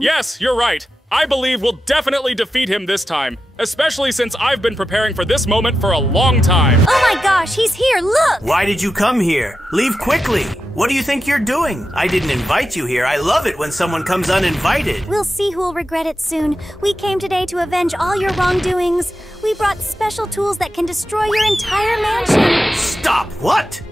Yes, you're right. I believe we'll definitely defeat him this time, especially since I've been preparing for this moment for a long time. Oh my gosh, he's here, look! Why did you come here? Leave quickly. What do you think you're doing? I didn't invite you here. I love it when someone comes uninvited. We'll see who'll regret it soon. We came today to avenge all your wrongdoings. We brought special tools that can destroy your entire mansion. Stop! What?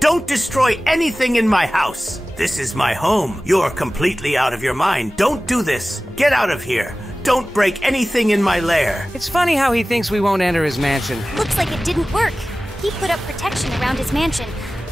Don't destroy anything in my house. This is my home. You're completely out of your mind. Don't do this. Get out of here. Don't break anything in my lair. It's funny how he thinks we won't enter his mansion. Looks like it didn't work. He put up protection around his mansion.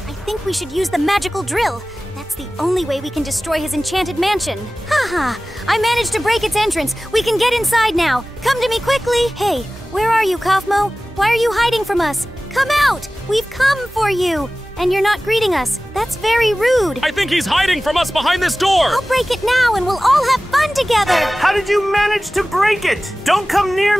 I think we should use the magical drill. That's the only way we can destroy his enchanted mansion. Haha, I managed to break its entrance. We can get inside now. Come to me quickly. Hey, where are you, Kaufmo? Why are you hiding from us? Come out! We've come for you! And you're not greeting us. That's very rude. I think he's hiding from us behind this door. I'll break it now and we'll all have fun together. How did you manage to break it? Don't come near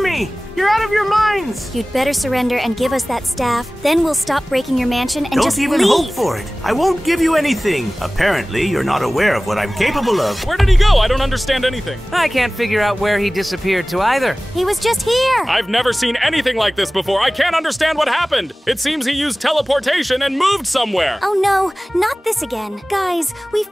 me. You're out of your minds. You'd better surrender and give us that staff. Then we'll stop breaking your mansion and Don't just even leave. hope for it. I won't give you anything. Apparently, you're not aware of what I'm capable of. Where did he go? I don't understand anything. I can't figure out where he disappeared to either. He was just here. I've never seen anything like this before. I can't understand what happened. It seems he used teleportation and moved somewhere. Oh no, not this again. Guys, we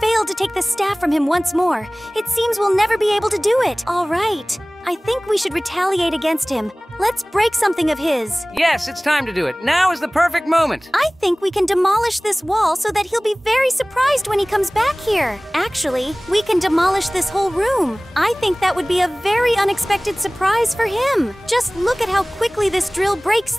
failed to take the staff from him once more. It seems we'll never be able to do it. All right. I think we should retaliate against him. Let's break something of his. Yes, it's time to do it. Now is the perfect moment. I think we can demolish this wall so that he'll be very surprised when he comes back here. Actually, we can demolish this whole room. I think that would be a very unexpected surprise for him. Just look at how quickly this drill breaks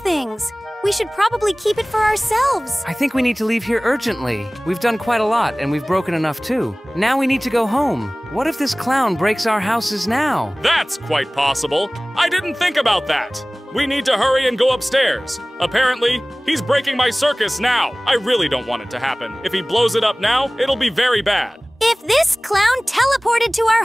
things. We should probably keep it for ourselves. I think we need to leave here urgently. We've done quite a lot, and we've broken enough too. Now we need to go home. What if this clown breaks our houses now? That's quite possible. I didn't think about that. We need to hurry and go upstairs. Apparently, he's breaking my circus now. I really don't want it to happen. If he blows it up now, it'll be very bad. If this clown teleported to our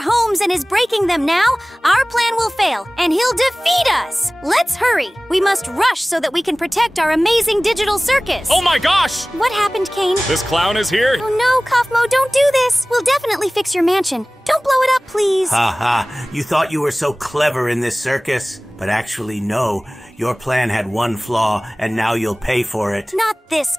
homes and is breaking them now, our plan will fail and he'll defeat us. Let's hurry. We must rush so that we can protect our amazing digital circus. Oh my gosh! What happened, Caine? This clown is here. Oh no, Kaufmo, don't do this. We'll definitely fix your mansion. Don't blow it up, please. Ha ha, you thought you were so clever in this circus? But actually, no. Your plan had one flaw, and now you'll pay for it. Not this,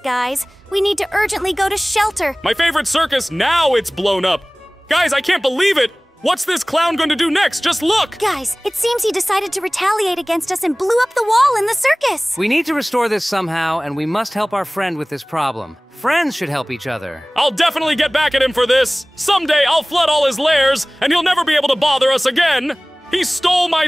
guys. We need to urgently go to shelter. My favorite circus, now it's blown up. Guys, I can't believe it! What's this clown going to do next? Just look! Guys, it seems he decided to retaliate against us and blew up the wall in the circus. We need to restore this somehow, and we must help our friend with this problem. Friends should help each other. I'll definitely get back at him for this. Someday I'll flood all his lairs, and he'll never be able to bother us again. He stole my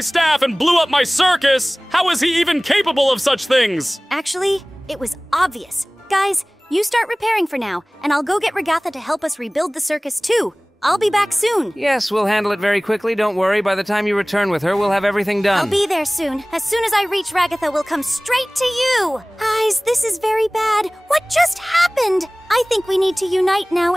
staff and blew up my circus! How is he even capable of such things? Actually, it was obvious. Guys, you start repairing for now, and I'll go get Ragatha to help us rebuild the circus too. I'll be back soon. Yes, we'll handle it very quickly. Don't worry. By the time you return with her, we'll have everything done. I'll be there soon. As soon as I reach Ragatha, we'll come straight to you. Guys, this is very bad. What just happened? I think we need to unite now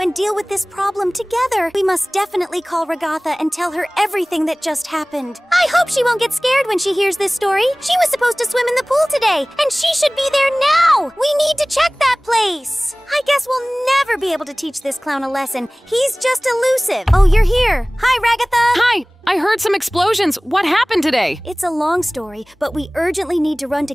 and deal with this problem together. We must definitely call Ragatha and tell her everything that just happened. I hope she won't get scared when she hears this story. She was supposed to swim in the pool today, and she should be there now. We need to check that place. I guess we'll never be able to teach this clown a lesson. He's just elusive. Oh, you're here. Hi, Ragatha. Hi! I heard some explosions. What happened today? It's a long story, but we urgently need to run to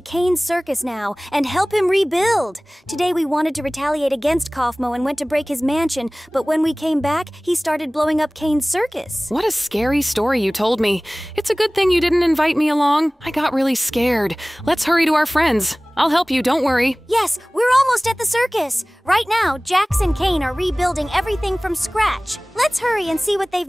Caine's circus now and help him rebuild. Today we wanted to retaliate against Kaufmo and went to break his mansion, but when we came back, he started blowing up Caine's circus. What a scary story you told me. It's a good thing you didn't invite me along. I got really scared. Let's hurry to our friends. I'll help you, don't worry. Yes, we're almost at the circus. Right now, Jax and Caine are rebuilding everything from scratch. Let's hurry and see what they've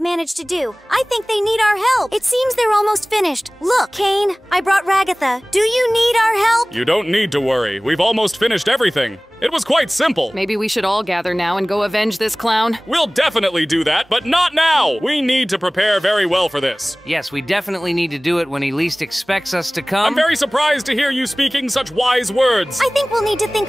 managed to do. I think they need our help. It seems they're almost finished. Look, Caine, I brought Ragatha. Do you need our help? You don't need to worry. We've almost finished everything. It was quite simple. Maybe we should all gather now and go avenge this clown. We'll definitely do that, but not now. We need to prepare very well for this. Yes, we definitely need to do it when he least expects us to come. I'm very surprised to hear you speaking such wise words. I think we'll need to think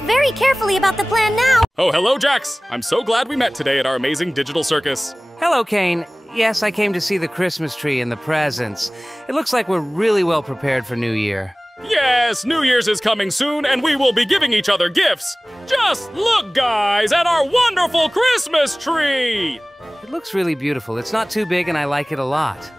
very carefully about the plan now. Oh, hello, Jax. I'm so glad we met today at our amazing digital circus. Hello, Caine. Yes, I came to see the Christmas tree and the presents. It looks like we're really well prepared for New Year. Yes, New Year's is coming soon, and we will be giving each other gifts. Just look, guys, at our wonderful Christmas tree! It looks really beautiful. It's not too big, and I like it a lot.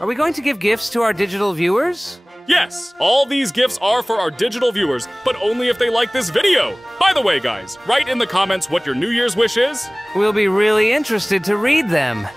Are we going to give gifts to our digital viewers? Yes, all these gifts are for our digital viewers, but only if they like this video. By the way, guys, write in the comments what your New Year's wish is. We'll be really interested to read them.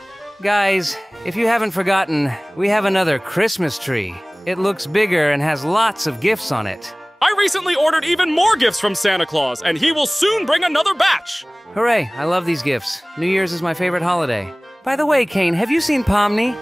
Guys, if you haven't forgotten, we have another Christmas tree. It looks bigger and has lots of gifts on it. I recently ordered even more gifts from Santa Claus, and he will soon bring another batch. Hooray, I love these gifts. New Year's is my favorite holiday. By the way, Caine, have you seen Pomni?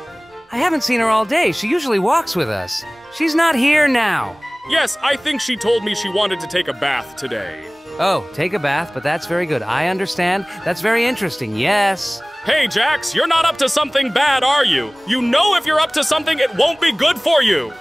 I haven't seen her all day. She usually walks with us. She's not here now. Yes, I think she told me she wanted to take a bath today. Oh, take a bath, but that's very good. I understand. That's very interesting. Yes. Hey, Jax, you're not up to something bad, are you? You know if you're up to something, it won't be good for you.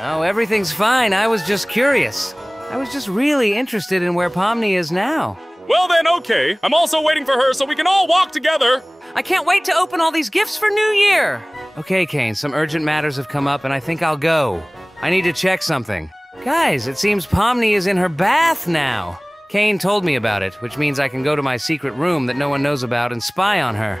Oh, everything's fine. I was just curious. I was just really interested in where Pomni is now. Well, then, okay. I'm also waiting for her so we can all walk together. I can't wait to open all these gifts for New Year. Okay, Caine, some urgent matters have come up and I think I'll go. I need to check something. Guys, it seems Pomni is in her bath now. Caine told me about it, which means I can go to my secret room that no one knows about and spy on her.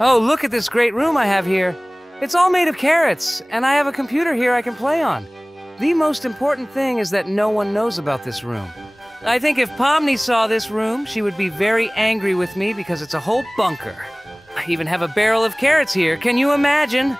Oh, look at this great room I have here. It's all made of carrots, and I have a computer here I can play on. The most important thing is that no one knows about this room. I think if Pomni saw this room, she would be very angry with me because it's a whole bunker. I even have a barrel of carrots here. Can you imagine?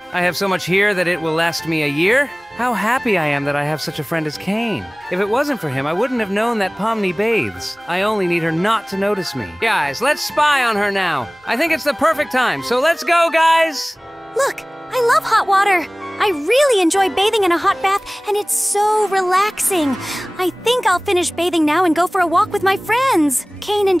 I have so much here that it will last me a year. How happy I am that I have such a friend as Caine. If it wasn't for him, I wouldn't have known that Pomni bathes. I only need her not to notice me. Guys, let's spy on her now. I think it's the perfect time, so let's go, guys! Look, I love hot water. I really enjoy bathing in a hot bath, and it's so relaxing. I think I'll finish bathing now and go for a walk with my friends. Caine and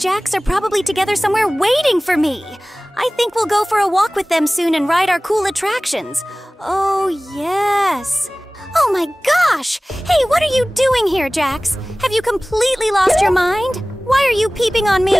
Jax are probably together somewhere waiting for me. I think we'll go for a walk with them soon and ride our cool attractions. Oh, yes. Oh my gosh! Hey, what are you doing here, Jax? Have you completely lost your mind? Why are you peeping on me?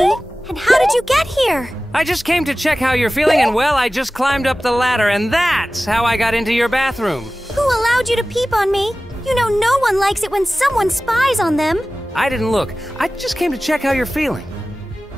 And how did you get here? I just came to check how you're feeling, and well, I just climbed up the ladder, and that's how I got into your bathroom. Who allowed you to peep on me? You know no one likes it when someone spies on them. I didn't look. I just came to check how you're feeling.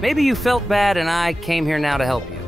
Maybe you felt bad, and I came here now to help you.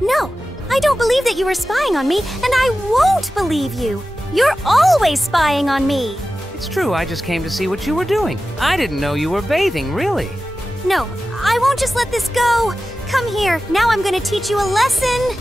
No, I don't believe that you were spying on me, and I won't believe you. You're always spying on me. It's true, I just came to see what you were doing. I didn't know you were bathing, really. No, I won't just let this go. Come here, now I'm gonna teach you a lesson.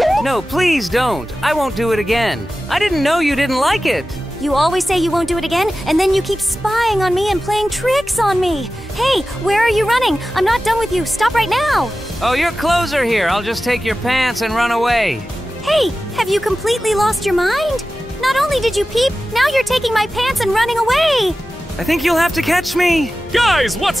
No, please don't. I won't do it again. I didn't know you didn't like it. You always say you won't do it again, and then you keep spying on me and playing tricks on me. Hey, where are you running? I'm not done with you. Stop right now. Oh, your clothes are here. I'll just take your pants and run away. Hey, have you completely lost your mind? Not only did you peep, now you're taking my pants and running away. I think you'll have to catch me. Guys, what's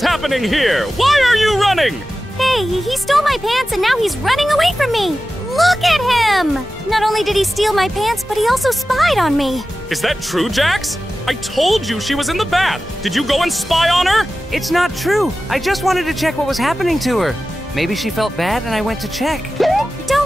happening here? Why are you running? Hey, he stole my pants and now he's running away from me. Look at him! Not only did he steal my pants, but he also spied on me. Is that true, Jax? I told you she was in the bath. Did you go and spy on her? It's not true. I just wanted to check what was happening to her. Maybe she felt bad and I went to check.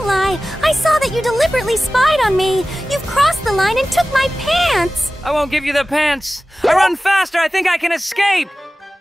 Don't lie. I saw that you deliberately spied on me. You've crossed the line and took my pants. I won't give you the pants. I run faster. I think I can escape.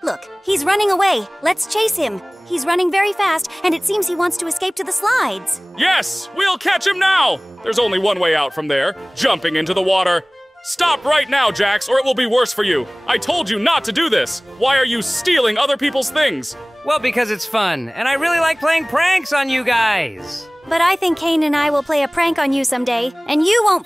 Look, he's running away. Let's chase him. He's running very fast, and it seems he wants to escape to the slides. Yes, we'll catch him now. There's only one way out from there jumping into the water. Stop right now, Jax, or it will be worse for you. I told you not to do this. Why are you stealing other people's things? Well, because it's fun, and I really like playing pranks on you guys. But I think Caine and I will play a prank on you someday, and you won't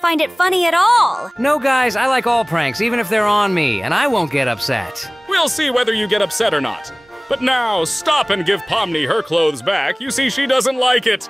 find it funny at all. No, guys, I like all pranks, even if they're on me, and I won't get upset. We'll see whether you get upset or not. But now, stop and give Pomni her clothes back. You see, she doesn't like it.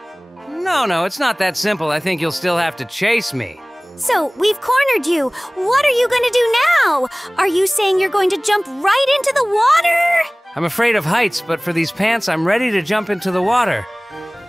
No, no, it's not that simple. I think you'll still have to chase me. So, we've cornered you. What are you going to do now? Are you saying you're going to jump right into the water? I'm afraid of heights, but for these pants, I'm ready to jump into the water.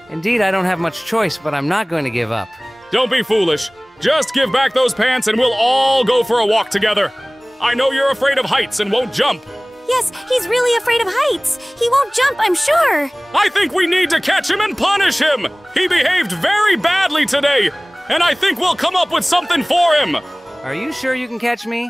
Indeed, I don't have much choice, but I'm not going to give up. Don't be foolish. Just give back those pants and we'll all go for a walk together. I know you're afraid of heights and won't jump. Yes, he's really afraid of heights. He won't jump, I'm sure. I think we need to catch him and punish him. He behaved very badly today, and I think we'll come up with something for him. Are you sure you can catch me?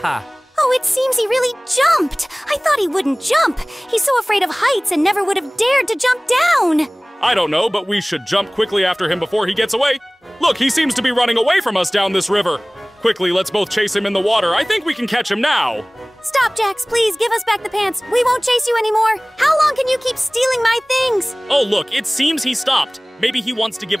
Ha. Oh, it seems he really jumped. I thought he wouldn't jump. He's so afraid of heights and never would have dared to jump down. I don't know, but we should jump quickly after him before he gets away. Look, he seems to be running away from us down this river. Quickly, let's both chase him in the water. I think we can catch him now. Stop, Jax. Please give us back the pants. We won't chase you anymore. How long can you keep stealing my things? Oh, look, it seems he stopped. Maybe he wants to give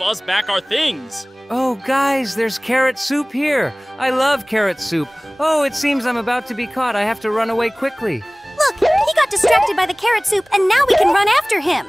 us back our things. Oh, guys, there's carrot soup here. I love carrot soup. Oh, it seems I'm about to be caught. I have to run away quickly. Look, he got distracted by the carrot soup, and now we can run after him.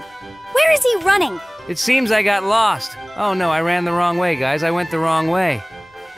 Where is he running? It seems I got lost. Oh no, I ran the wrong way, guys. I went the wrong way.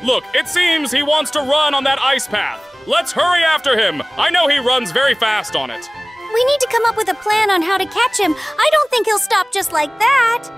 Look, it seems he wants to run on that ice path. Let's hurry after him. I know he runs very fast on it. We need to come up with a plan on how to catch him. I don't think he'll stop just like that.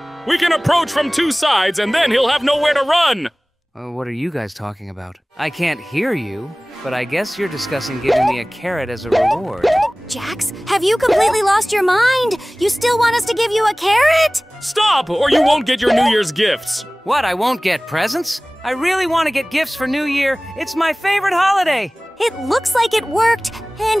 We can approach from two sides, and then he'll have nowhere to run. Uh, what are you guys talking about? I can't hear you, but I guess you're discussing giving me a carrot as a reward. Jax, have you completely lost your mind? You still want us to give you a carrot? Stop, or you won't get your New Year's gifts. What, I won't get presents? I really want to get gifts for New Year. It's my favorite holiday. It looks like it worked, and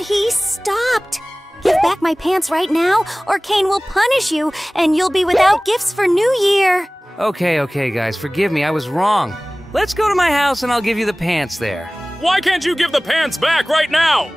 he stopped. Give back my pants right now, or Caine will punish you, and you'll be without gifts for New Year. Okay, okay, guys, forgive me. I was wrong. Let's go to my house and I'll give you the pants there. Why can't you give the pants back right now?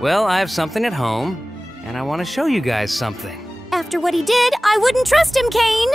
Well, I have something at home, and I want to show you guys something. After what he did, I wouldn't trust him, Caine.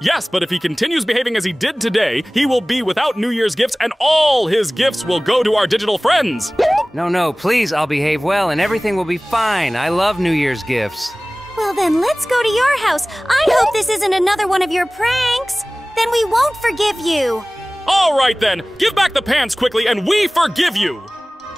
Yes, but if he continues behaving as he did today, he will be without New Year's gifts, and all his gifts will go to our digital friends. No, no, please, I'll behave well and everything will be fine. I love New Year's gifts. Well, then let's go to your house. I hope this isn't another one of your pranks. Then we won't forgive you. All right then, give back the pants quickly and we forgive you!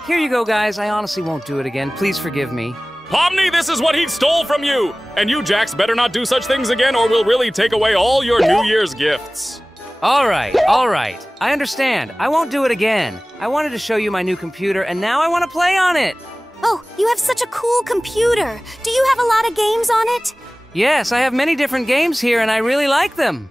Here you go, guys. I honestly won't do it again. Please forgive me. Pomni, this is what he stole from you! And you, Jax, better not do such things again or we'll really take away all your New Year's gifts. All right, all right. I understand. I won't do it again. I wanted to show you my new computer, and now I want to play on it. Oh, you have such a cool computer. Do you have a lot of games on it? Yes, I have many different games here, and I really like them.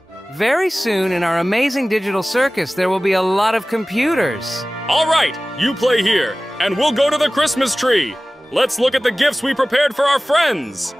Very soon, in our amazing digital circus, there will be a lot of computers. All right, you play here, and we'll go to the Christmas tree. Let's look at the gifts we prepared for our friends.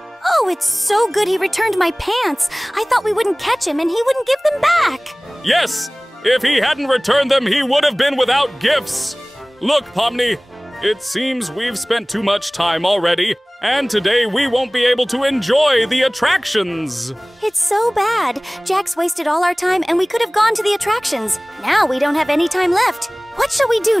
Oh, it's so good he returned my pants. I thought we wouldn't catch him and he wouldn't give them back. Yes, if he hadn't returned them, he would have been without gifts. Look, Pomni, it seems we've spent too much time already, and today we won't be able to enjoy the attractions. It's so bad. Jax wasted all our time and we could have gone to the attractions. Now we don't have any time left. What shall we do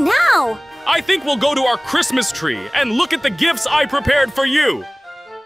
now? I think we'll go to our Christmas tree and look at the gifts I prepared for you.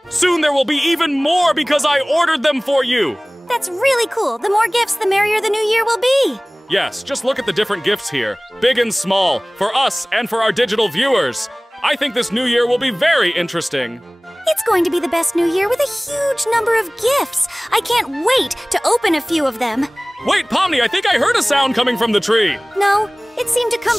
Soon there will be even more because I ordered them for you. That's really cool. The more gifts, the merrier the new year will be. Yes, just look at the different gifts here, big and small, for us and for our digital viewers. I think this new year will be very interesting. It's going to be the best new year with a huge number of gifts. I can't wait to open a few of them. Wait, Pomni, I think I heard a sound coming from the tree. No, it seemed to come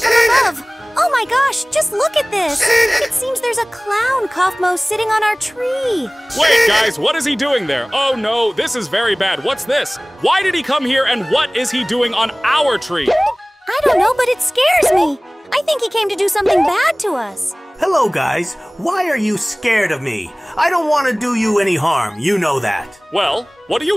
from above. Oh my gosh, just look at this. It seems there's a clown, Kaufmo, sitting on our tree. Wait, guys, what is he doing there? Oh no, this is very bad. What's this? Why did he come here and what is he doing on our tree? I don't know, but it scares me. I think he came to do something bad to us. Hello, guys. Why are you scared of me? I don't want to do you any harm. You know that. Well, what do you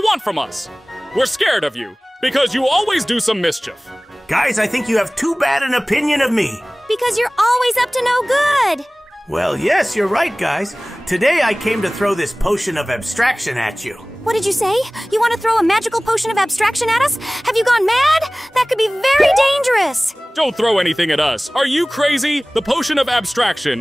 want from us? We're scared of you because you always do some mischief. Guys, I think you have too bad an opinion of me. Because you're always up to no good. Well, yes, you're right, guys. Today I came to throw this potion of abstraction at you. What did you say? You want to throw a magical potion of abstraction at us? Have you gone mad? That could be very dangerous. Don't throw anything at us. Are you crazy? The potion of abstraction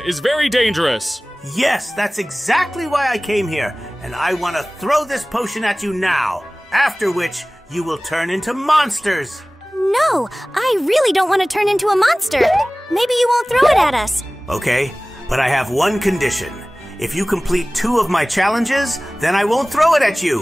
is very dangerous. Yes, that's exactly why I came here, and I want to throw this potion at you now. After which, you will turn into monsters. No, I really don't want to turn into a monster. Maybe you won't throw it at us. Okay, but I have one condition. If you complete two of my challenges, then I won't throw it at you.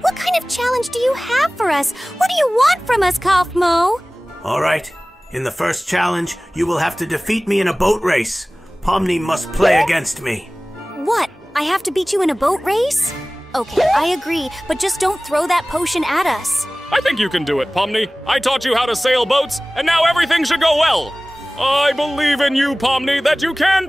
What kind of challenge do you have for us? What do you want from us, Kaufmo? All right. In the first challenge, you will have to defeat me in a boat race. Pomni must play against me. What? I have to beat you in a boat race? Okay, I agree, but just don't throw that potion at us. I think you can do it, Pomni. I taught you how to sail boats, and now everything should go well. I believe in you, Pomni, that you can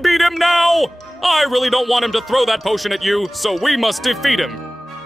beat him now. I really don't want him to throw that potion at you, so we must defeat him.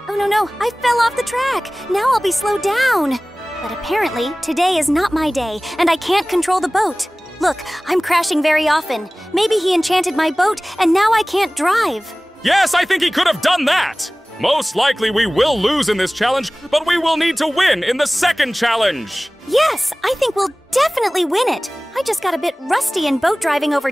Oh no, no, I fell off the track. Now I'll be slowed down. But apparently, today is not my day, and I can't control the boat. Look, I'm crashing very often. Maybe he enchanted my boat, and now I can't drive. Yes, I think he could have done that. Most likely we will lose in this challenge, but we will need to win in the second challenge. Yes, I think we'll definitely win it. I just got a bit rusty in boat driving over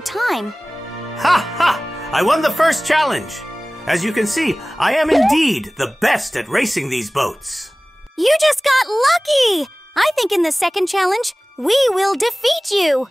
time. Ha ha! I won the first challenge. As you can see, I am indeed the best at racing these boats. You just got lucky! I think in the second challenge, we will defeat you.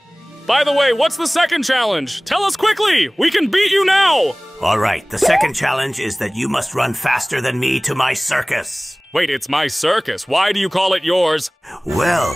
By the way, what's the second challenge? Tell us quickly! We can beat you now! All right, the second challenge is that you must run faster than me to my circus. Wait, it's my circus. Why do you call it yours? Well,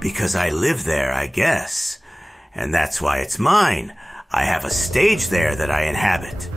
because I live there, I guess. And that's why it's mine. I have a stage there that I inhabit.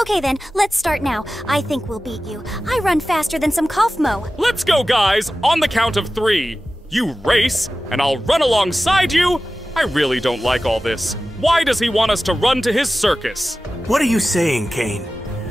Okay then, let's start now. I think we'll beat you. I run faster than some Kaufmo. Let's go, guys! On the count of three. You race, and I'll run alongside you. I really don't like all this. Why does he want us to run to his circus? What are you saying, Caine?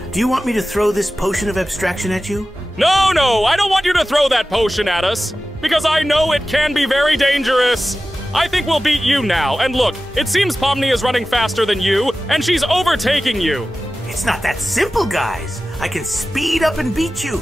Do you want me to throw this potion of abstraction at you? No, no, I don't want you to throw that potion at us, because I know it can be very dangerous. I think we'll beat you now, and look, it seems Pomni is running faster than you, and she's overtaking you. It's not that simple, guys. I can speed up and beat you.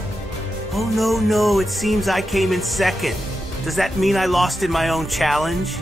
Oh, no, no, it seems I came in second. Does that mean I lost in my own challenge?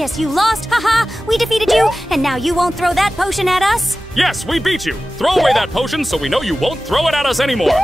Yes, you lost, haha! We defeated you, and now you won't throw that potion at us? Yes, we beat you. Throw away that potion so we know you won't throw it at us anymore.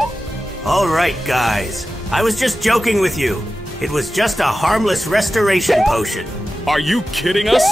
All right, guys. I was just joking with you. It was just a harmless restoration potion. Are you kidding us?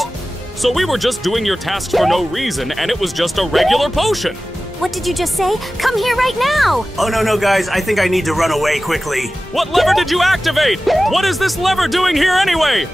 So we were just doing your tasks for no reason, and it was just a regular potion. What did you just say? Come here right now! Oh, no, no, guys, I think I need to run away quickly. What lever did you activate? What is this lever doing here anyway?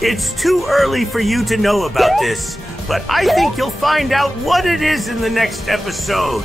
It's too early for you to know about this, but I think you'll find out what it is in the next episode.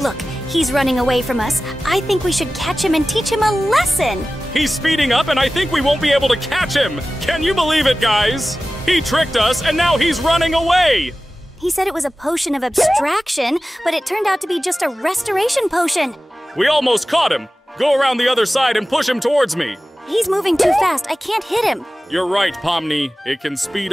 Look, he's running away from us. I think we should catch him and teach him a lesson. He's speeding up, and I think we won't be able to catch him. Can you believe it, guys? He tricked us, and now he's running away. He said it was a potion of abstraction, but it turned out to be just a restoration potion. We almost caught him. Go around the other side and push him towards me. He's moving too fast. I can't hit him. You're right, Pomni. It can speed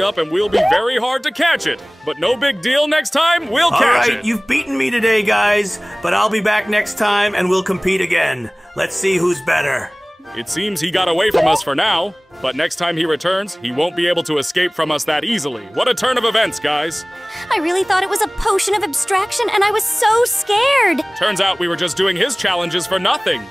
up and we'll be very hard to catch it. But no big deal next time, we'll All catch right, it. All right, you've beaten me today, guys, but I'll be back next time and we'll compete again. Let's see who's better. It seems he got away from us for now, but next time he returns, he won't be able to escape from us that easily. What a turn of events, guys. I really thought it was a potion of abstraction, and I was so scared. Turns out we were just doing his challenges for nothing.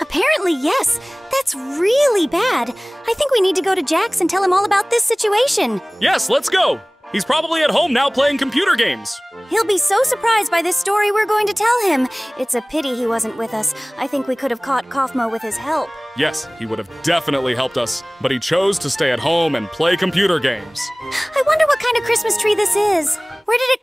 Apparently, yes. That's really bad. I think we need to go to Jax and tell him all about this situation. Yes, let's go. He's probably at home now playing computer games. He'll be so surprised by this story we're going to tell him. It's a pity he wasn't with us. I think we could have caught Kaufmo with his help. Yes, he would have definitely helped us, but he chose to stay at home and play computer games. I wonder what kind of Christmas tree this is. Where did it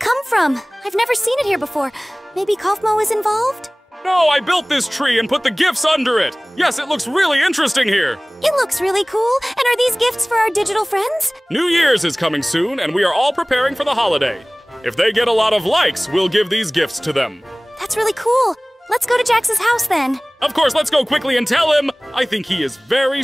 come from? I've never seen it here before. Maybe Kaufmo is involved? No, I built this tree and put the gifts under it. Yes, it looks really interesting here. It looks really cool. And are these gifts for our digital friends? New Year's is coming soon, and we are all preparing for the holiday. If they get a lot of likes, we'll give these gifts to them. That's really cool. Let's go to Jax's house then. Of course, let's go quickly and tell him. I think he is very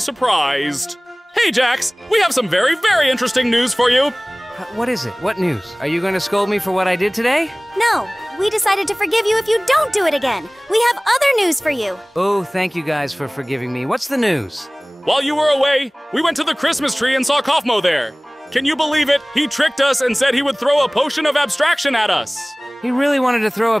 surprised. Hey, Jax, we have some very, very interesting news for you. Uh, What is it? What news? Are you going to scold me for what I did today? No, we decided to forgive you if you don't do it again. We have other news for you. Oh, thank you guys for forgiving me. What's the news? While you were away, we went to the Christmas tree and saw Kaufmo there. Can you believe it? He tricked us and said he would throw a potion of abstraction at us. He really wanted to throw a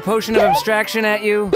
potion of abstraction at you?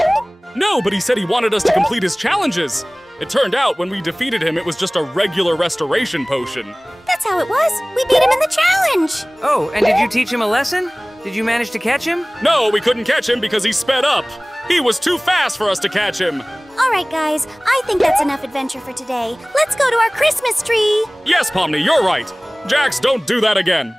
No, but he said he wanted us to complete his challenges. It turned out when we defeated him, it was just a regular restoration potion. That's how it was. We beat him in the challenge. Oh, and did you teach him a lesson? Did you manage to catch him? No, we couldn't catch him because he sped up. He was too fast for us to catch him. All right, guys. I think that's enough adventure for today. Let's go to our Christmas tree. Yes, Pomni, you're right. Jax, don't do that again.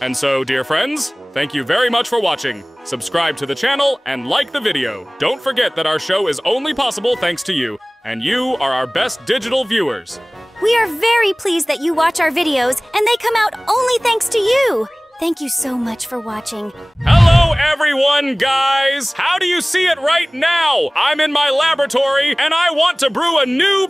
And so, dear friends, thank you very much for watching. Subscribe to the channel and like the video. Don't forget that our show is only possible thanks to you, and you are our best digital viewers. We are very pleased that you watch our videos, and they come out only thanks to you. Thank you so much for watching. Hello, everyone, guys! How do you see it right now? I'm in my laboratory and I want to brew a new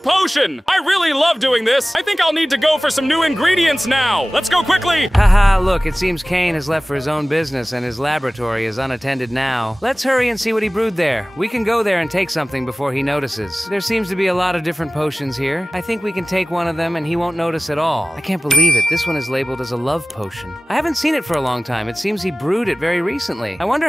potion. I really love doing this. I think I'll need to go for some new ingredients now. Let's go quickly. Haha, look, it seems Caine has left for his own business and his laboratory is unattended now. Let's hurry and see what he brewed there. We can go there and take something before he notices. There seems to be a lot of different potions here. I think we can take one of them and he won't notice at all. I can't believe it. This one is labeled as a love potion. I haven't seen it for a long time. It seems he brewed it very recently. I wonder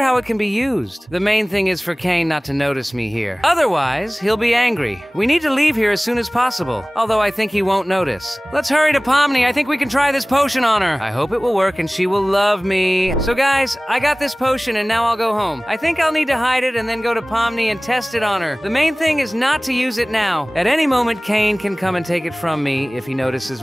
how it can be used. The main thing is for Caine not to notice me here. Otherwise, he'll be angry. We need to leave here as soon as possible, although I think he won't notice. Let's hurry to Pomni. I think we can try this potion on her. I hope it will work and she will love me. So guys, I got this potion and now I'll go home. I think I'll need to hide it and then go to Pomni and test it on her. The main thing is not to use it now. At any moment, Caine can come and take it from me if he notices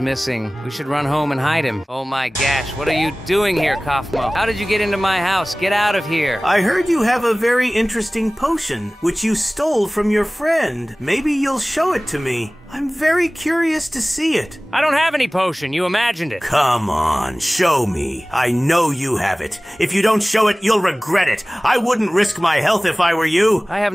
missing. We should run home and hide him. Oh my gosh, what are you doing here? How did you get into my house? Get out of here. I heard you have a very interesting potion, which you stole from your friend. Maybe you'll show it to me. I'm very curious to see it. I don't have any potion. You imagined it. Come on, show me. I know you have it. If you don't show it, you'll regret it. I wouldn't risk my health if I were you. I have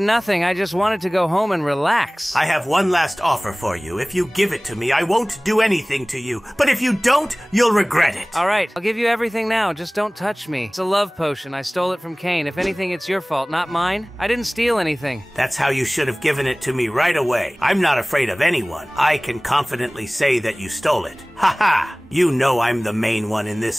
nothing. I just wanted to go home and relax. I have one last offer for you. If you give it to me, I won't do anything to you. But if you don't, you'll regret it. All right, I'll give you everything now. Just don't touch me. It's a love potion. I stole it from Caine. If anything, it's your fault, not mine. I didn't steal anything. That's how you should have given it to me right away. I'm not afraid of anyone. I can confidently say that you stole it. Ha ha! You know I'm the main one in this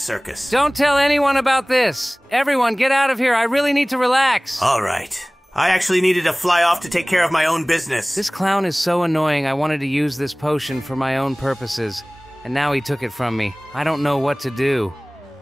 circus. Don't tell anyone about this. Everyone, get out of here. I really need to relax. All right. I actually needed to fly off to take care of my own business. This clown is so annoying, I wanted to use this potion for my own purposes, and now he took it from me. I don't know what to do.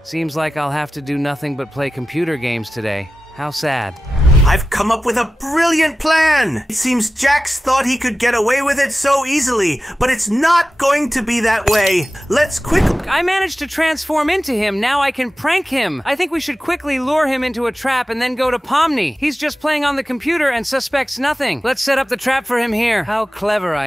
Seems like I'll have to do nothing but play computer games today. How sad. I've come up with a brilliant plan! It seems Jax thought he could get away with it so easily, but it's not going to be that way. Let's quickly. I managed to transform into him. Now I can prank him. I think we should quickly lure him into a trap and then go to Pomni. He's just playing on the computer and suspects nothing. Let's set up the trap for him here. How clever I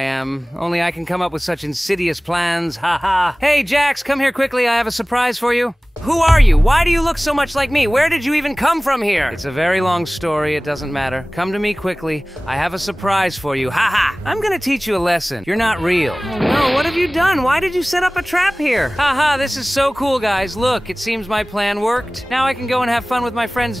am. Only I can come up with such insidious plans. Ha ha. Hey, Jax, come here quickly. I have a surprise for you. Who are you? Why do you look so much like me? Where did you even come from here? It's a very long story. It doesn't matter. Come to me quickly. I have a surprise for you. Ha ha! I'm gonna teach you a lesson. You're not real. Oh no, what have you done? Why did you set up a trap here? Ha ha, this is so cool, guys. Look, it seems my plan worked. Now I can go and have fun with my friends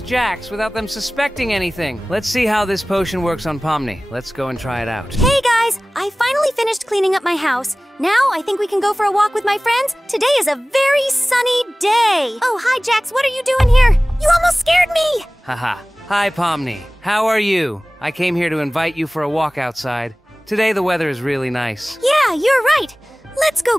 Jax without them suspecting anything. Let's see how this potion works on Pomni. Let's go and try it out. Hey guys, I finally finished cleaning up my house. Now I think we can go for a walk with my friends. Today is a very sunny day. Oh, hi Jax, what are you doing here? You almost scared me. Haha. Hi, Pomni. How are you? I came here to invite you for a walk outside. Today the weather is really nice. Yeah, you're right. Let's go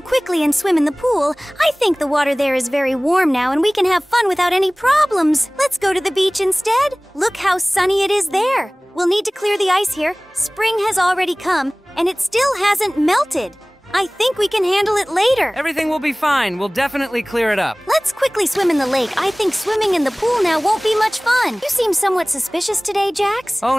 quickly and swim in the pool. I think the water there is very warm now and we can have fun without any problems. Let's go to the beach instead. Look how sunny it is there. We'll need to clear the ice here. Spring has already come and it still hasn't melted. I think we can handle it later. Everything will be fine. We'll definitely clear it up. Let's quickly swim in the lake. I think swimming in the pool now won't be much fun. You seem somewhat suspicious today, Jax. Oh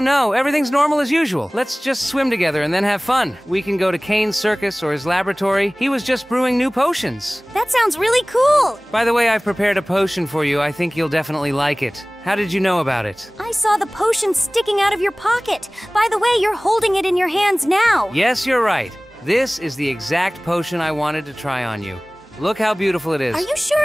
no, everything's normal as usual. Let's just swim together and then have fun. We can go to Caine's circus or his laboratory. He was just brewing new potions. That sounds really cool. By the way, I've prepared a potion for you. I think you'll definitely like it. How did you know about it? I saw the potion sticking out of your pocket. By the way, you're holding it in your hands now. Yes, you're right. This is the exact potion I wanted to try on you. Look how beautiful it is. Are you sure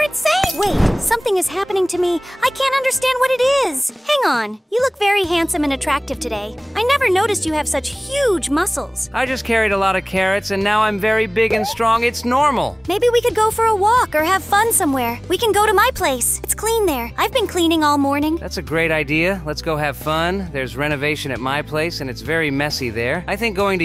it's safe? Wait, something is happening to me. I can't understand what it is. Hang on. You look very handsome and attractive today. I never noticed you have such huge muscles. I just carried a lot of carrots and now I'm very big and strong. It's normal. Maybe we could go for a walk or have fun somewhere. We can go to my place. It's clean there. I've been cleaning all morning. That's a great idea. Let's go have fun. There's renovation at my place and it's very messy there. I think going to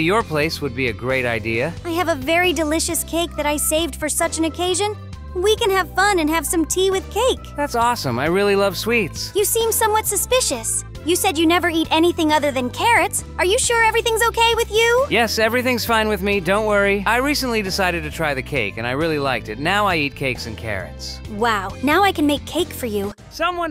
your place would be a great idea. I have a very delicious cake that I saved for such an occasion. We can have fun and have some tea with cake. That's awesome. I really love sweets. You seem somewhat suspicious. You said you never eat anything other than carrots. Are you sure everything's okay with you? Yes, everything's fine with me. Don't worry. I recently decided to try the cake and I really liked it. Now I eat cakes and carrots. Wow, now I can make cake for you. Someone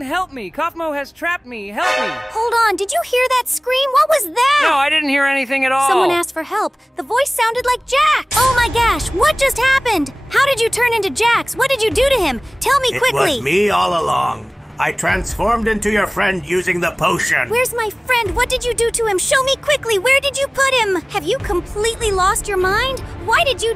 help me! Kaufmo has trapped me! Help me! Hold on, did you hear that scream? What was that? No, I didn't hear anything at all! Someone asked for help. The voice sounded like Jax. Oh my gosh, what just happened? How did you turn into Jax? What did you do to him? Tell me It quickly. was me all along. I transformed into your friend using the potion. Where's my friend? What did you do to him? Show me quickly. Where did you put him? Have you completely lost your mind? Why did you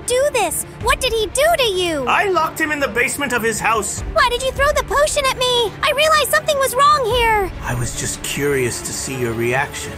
do this? What did he do to you? I locked him in the basement of his house. Why did you throw the potion at me? I realized something was wrong here. I was just curious to see your reaction.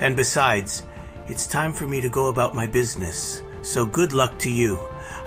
And besides, it's time for me to go about my business. So good luck to you.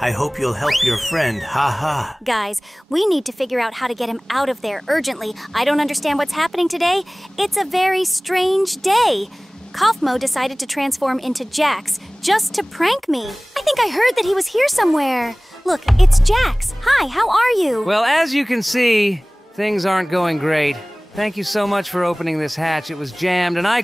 I hope you'll help your friend, ha ha. Guys, we need to figure out how to get him out of there urgently. I don't understand what's happening today. It's a very strange day. Kaufmo decided to transform into Jax just to prank me. I think I heard that he was here somewhere. Look, it's Jax. Hi, how are you? Well, as you can see, things aren't going great. Thank you so much for opening this hatch. It was jammed and I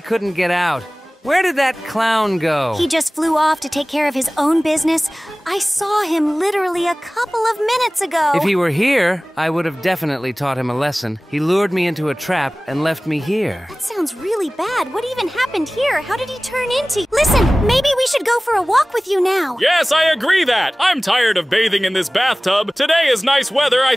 couldn't get out. Where did that clown go? He just flew off to take care of his own business. I saw him literally a couple of minutes ago. If he were here, I would have definitely taught him a lesson. He lured me into a trap and left me here. That sounds really bad. What even happened here? How did he turn into? Listen, maybe we should go for a walk with you now. Yes, I agree that. I'm tired of bathing in this bathtub. Today is nice weather. I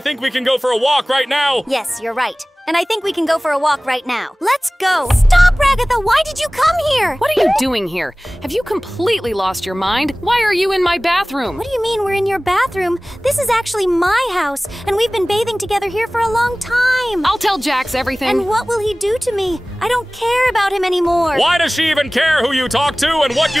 think we can go for a walk right now. Yes, you're right. And I think we can go for a walk right now. Let's go. Stop, Ragatha. Why did you come here? What are you doing here? Have you completely lost your mind? Why are you in my bathroom? What do you mean we're in your bathroom? This is actually my house, and we've been bathing together here for a long time. I'll tell Jax everything. And what will he do to me? I don't care about him anymore. Why does she even care who you talk to and what you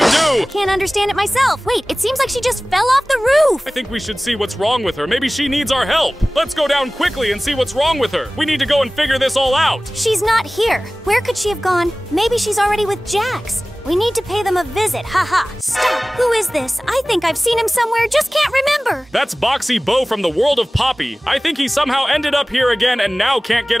do? I can't understand it myself. Wait, it seems like she just fell off the roof. I think we should see what's wrong with her. Maybe she needs our help. Let's go down quickly and see what's wrong with her. We need to go and figure this all out. She's not here. Where could she have gone? Maybe she's already with Jax. We need to pay them a visit. Haha. Stop. Who is this? I think I've seen him somewhere, just can't remember. That's Boxy Boo from the world of Poppy. I think he somehow ended up here again and now can't get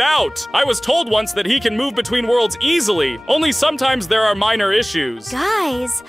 out. I was told once that he can move between worlds easily, only sometimes there are minor issues. Guys,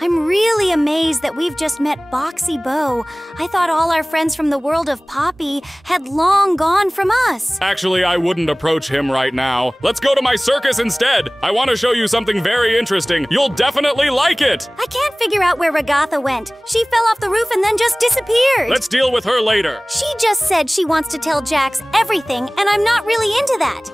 I'm really amazed that we've just met Boxy Boo. I thought all our friends from the world of Poppy had long gone from us. Actually, I wouldn't approach him right now. Let's go to my circus instead. I want to show you something very interesting. You'll definitely like it. I can't figure out where Ragatha went. She fell off the roof and then just disappeared. Let's deal with her later. She just said she wants to tell Jax everything, and I'm not really into that.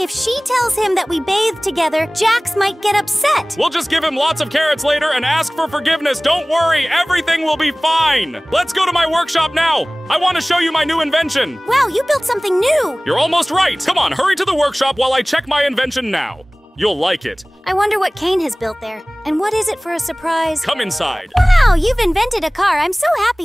If she tells him that we bathed together, Jax might get upset. We'll just give him lots of carrots later and ask for forgiveness. Don't worry, everything will be fine. Let's go to my workshop now. I want to show you my new invention. Wow, you built something new. You're almost right. Come on, hurry to the workshop while I check my invention now. You'll like it. I wonder what Caine has built there. And what is it for a surprise? Come inside. Wow, you've invented a car. I'm so happy.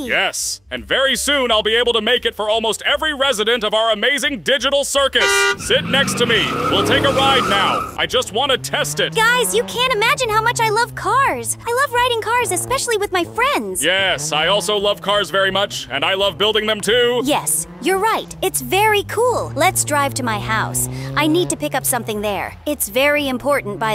Yes, and very soon I'll be able to make it for almost every resident of our amazing digital circus. Sit next to me. We'll take a ride now. I just want to test it. Guys, you can't imagine how much I love cars. I love riding cars, especially with my friends. Yes, I also love cars very much, and I love building them too. Yes, you're right. It's very cool. Let's drive to my house. I need to pick up something there. It's very important, by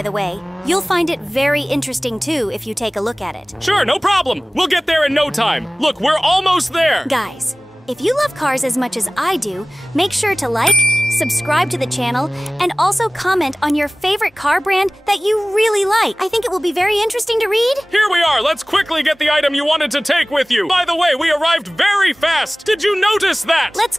the way. You'll find it very interesting too if you take a look at it. Sure, no problem. We'll get there in no time. Look, we're almost there. Guys, if you love cars as much as I do, make sure to like, subscribe to the channel, and also comment on your favorite car brand that you really like. I think it will be very interesting to read. Here we are. Let's quickly get the item you wanted to take with you. By the way, we arrived very fast. Did you notice that? Let's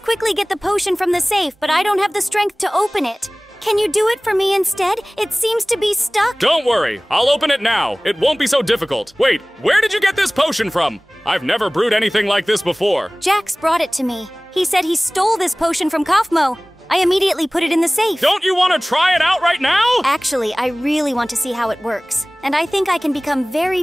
quickly get the potion from the safe, but I don't have the strength to open it. Can you do it for me instead? It seems to be stuck. Don't worry, I'll open it now. It won't be so difficult. Wait, where did you get this potion from? I've never brewed anything like this before. Jax brought it to me. He said he stole this potion from Kaufmo. I immediately put it in the safe. Don't you want to try it out right now? Actually, I really want to see how it works. And I think I can become very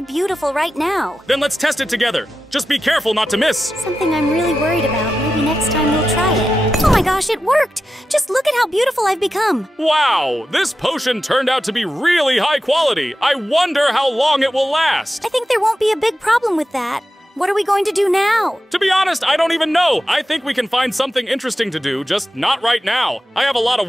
beautiful right now. Then let's test it together. Just be careful not to miss. Something I'm really worried about. Maybe next time we'll try it. Oh my gosh, it worked! Just look at how beautiful I've become. Wow, this potion turned out to be really high quality. I wonder how long it will last. I think there won't be a big problem with that. What are we going to do now? To be honest, I don't even know. I think we can find something interesting to do, just not right now. I have a lot of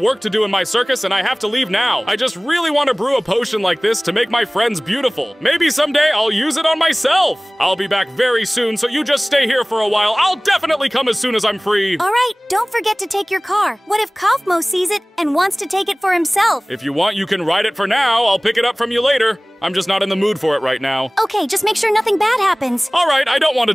work to do in my circus and I have to leave now. I just really want to brew a potion like this to make my friends beautiful. Maybe someday I'll use it on myself. I'll be back very soon, so you just stay here for a while. I'll definitely come as soon as I'm free. All right, don't forget to take your car. What if Kaufmo sees it and wants to take it for himself? If you want, you can ride it for now. I'll pick it up from you later. I'm just not in the mood for it right now. Okay, just make sure nothing bad happens. All right, I don't want to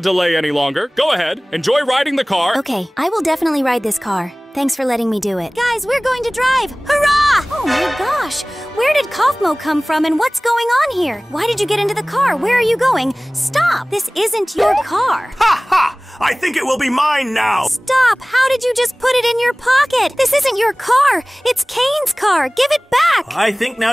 delay any longer. Go ahead, enjoy riding the car. Okay, I will definitely ride this car. Thanks for letting me do it. Guys, we're going to drive! Hurrah! Ah, oh my gosh! Where did Kaufmo come from and what's going on here? Why did you get into the car? Where are you going? Stop! This isn't your car. Ha ha! I think it will be mine now. Stop! How did you just put it in your pocket? This isn't your car. It's Caine's car. Give it back. I think now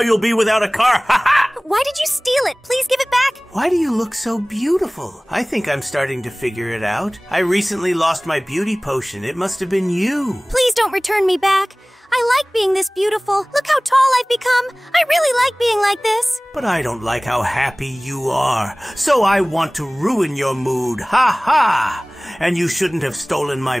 you'll be without a car. Ha ha! Why did you steal it? Please give it back. Why do you look so beautiful? I think I'm starting to figure it out. I recently lost my beauty potion. It must have been you. Please don't return me back. I like being this beautiful. Look how tall I've become. I really like being like this. But I don't like how happy you are. So I want to ruin your mood. Ha ha! And you shouldn't have stolen my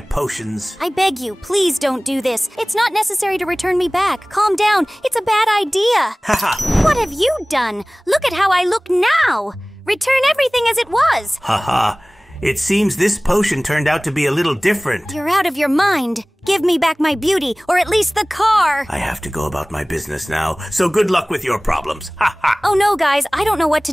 potions. I beg you, please don't do this. It's not necessary to return me back. Calm down. It's a bad idea. Ha ha! What have you done? Look at how I look now. Return everything as it was. Ha ha! It seems this potion turned out to be a little different. You're out of your mind. Give me back my beauty, or at least the car. I have to go about my business now, so good luck with your problems. Ha ha! Oh no, guys, I don't know what to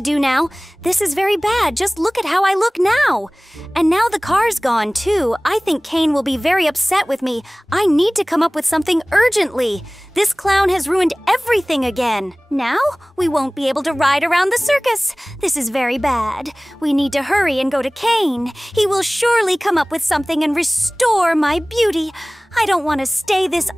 do now. This is very bad. Just look at how I look now. And now the car's gone, too. I think Caine will be very upset with me. I need to come up with something urgently. This clown has ruined everything again. Now we won't be able to ride around the circus. This is very bad. We need to hurry and go to Caine. He will surely come up with something and restore my beauty. I don't want to stay this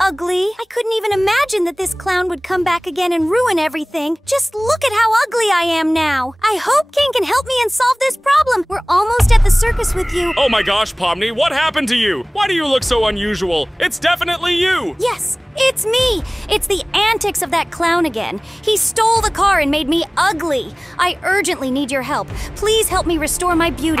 ugly. I couldn't even imagine that this clown would come back again and ruin everything. Just look at how ugly I am now. I hope King can help me and solve this problem. We're almost at the circus with you. Oh my gosh, Pomni, what happened to you? Why do you look so unusual? It's definitely you! Yes, It's me! It's the antics of that clown again. He stole the car and made me ugly. I urgently need your help. Please help me restore my beauty.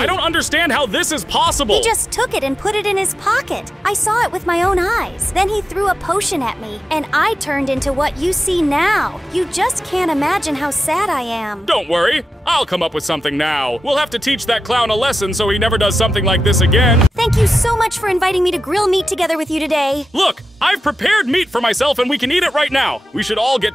I don't understand how this is possible. He just took it and put it in his pocket. I saw it with my own eyes. Then he threw a potion at me, and I turned into what you see now. You just can't imagine how sad I am. Don't worry, I'll come up with something now. We'll have to teach that clown a lesson so he never does something like this again. Thank you so much for inviting me to grill meat together with you today. Look, I've prepared meat for myself and we can eat it right now. We should all get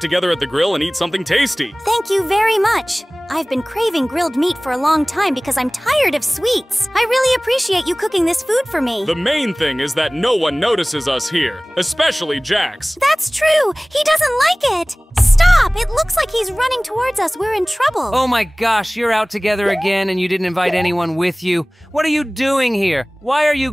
together at the grill and eat something tasty. Thank you very much. I've been craving grilled meat for a long time because I'm tired of sweets. I really appreciate you cooking this food for me. The main thing is that no one notices us here, especially Jax. That's true. He doesn't like it. Stop! It looks like he's running towards us. We're in trouble. Oh my gosh, you're out together again and you didn't invite anyone with you. What are you doing here? Why are you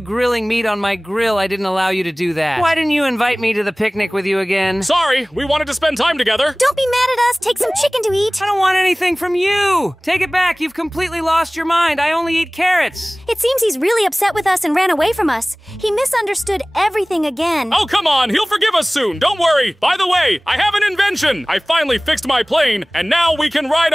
grilling meat on my grill? I didn't allow you to do that. Why didn't you invite me to the picnic with you again? Sorry, we wanted to spend time together. Don't be mad at us. Take some chicken to eat. I don't want anything from you! Take it back, you've completely lost your mind. I only eat carrots. It seems he's really upset with us and ran away from us. He misunderstood everything again. Oh, come on, he'll forgive us soon. Don't worry. By the way, I have an invention. I finally fixed my plane, and now we can ride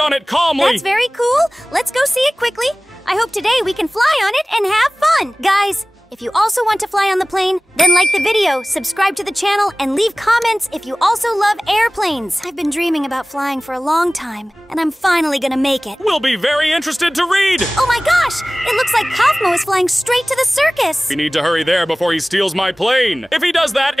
on it calmly. That's very cool. Let's go see it quickly. I hope today we can fly on it and have fun. Guys, if you also want to fly on the plane, then like the video, subscribe to the channel, and leave comments if you also love airplanes. I've been dreaming about flying for a long time, and I'm finally gonna make it. We'll be very interested to read. Oh my gosh! It looks like Kaufmo is flying straight to the circus! We need to hurry there before he steals my plane. If he does that,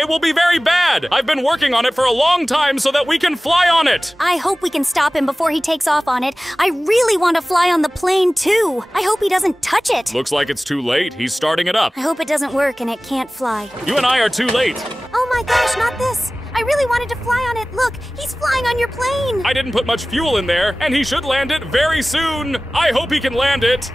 it will be very bad. I've been working on it for a long time so that we can fly on it. I hope we can stop him before he takes off on it. I really want to fly on the plane too. I hope he doesn't touch it. Looks like it's too late. He's starting it up. I hope it doesn't work and it can't fly. You and I are too late. Oh my gosh, not this! I really wanted to fly on it. Look, he's flying on your plane. I didn't put much fuel in there, and he should land it very soon. I hope he can land it.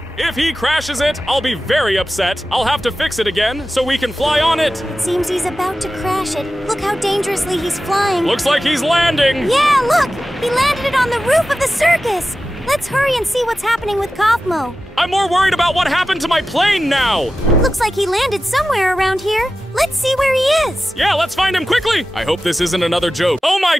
If he crashes it, I'll be very upset. I'll have to fix it again so we can fly on it. It seems he's about to crash it. Look how dangerously he's flying. Looks like he's landing. Yeah, look! He landed it on the roof of the circus! Let's hurry and see what's happening with Kaufmo. I'm more worried about what happened to my plane now. Looks like he landed somewhere around here. Let's see where he is. Yeah, let's find him quickly. I hope this isn't another joke. Oh my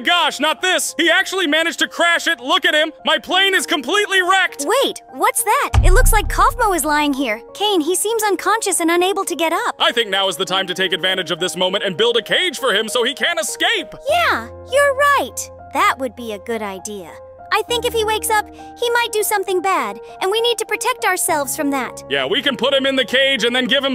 gosh, not this. He actually managed to crash it. Look at him. My plane is completely wrecked. Wait, what's that? It looks like Kaufmo is lying here. Caine, he seems unconscious and unable to get up. I think now is the time to take advantage of this moment and build a cage for him so he can't escape. Yeah, you're right. That would be a good idea. I think if he wakes up, he might do something bad, and we need to protect ourselves from that. Yeah, we can put him in the cage and then give him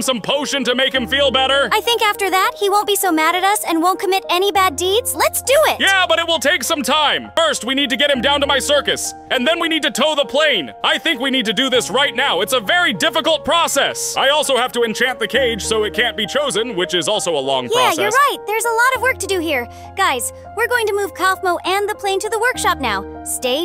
some potion to make him feel better. I think after that, he won't be so mad at us and won't commit any bad deeds. Let's do it! Yeah, but it will take some time. First, we need to get him down to my circus, and then we need to tow the plane. I think we need to do this right now. It's a very difficult process. I also have to enchant the cage so it can't be chosen, which is also a long Yeah, process. Yeah, you're right. There's a lot of work to do here. Guys, we're going to move Kaufmo and the plane to the workshop now. Stay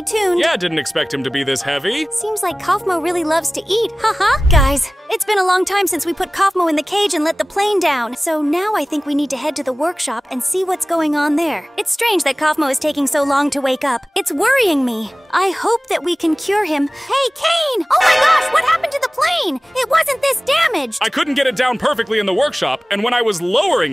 tuned. Yeah, didn't expect him to be this heavy. Seems like Kaufmo really loves to eat, haha. Guys, it's been a long time since we put Kaufmo in the cage and let the plane down. So now I think we need to head to the workshop and see what's going on there. It's strange that Kaufmo is taking so long to wake up. It's worrying me. I hope that we can cure him. Hey, Caine! Oh my gosh, what happened to the plane? It wasn't this damaged. I couldn't get it down perfectly in the workshop, and when I was lowering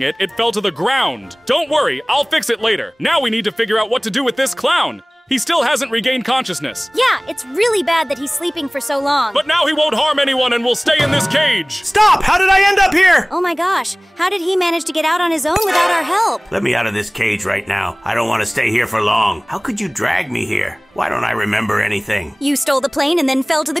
it, it fell to the ground. Don't worry, I'll fix it later. Now we need to figure out what to do with this clown. He still hasn't regained consciousness. Yeah, it's really bad that he's sleeping for so long. But now he won't harm anyone and will stay in this cage. Stop! How did I end up here? Oh my gosh, how did he manage to get out on his own without our help? Let me out of this cage right now. I don't want to stay here for long. How could you drag me here? Why don't I remember anything? You stole the plane and then fell to the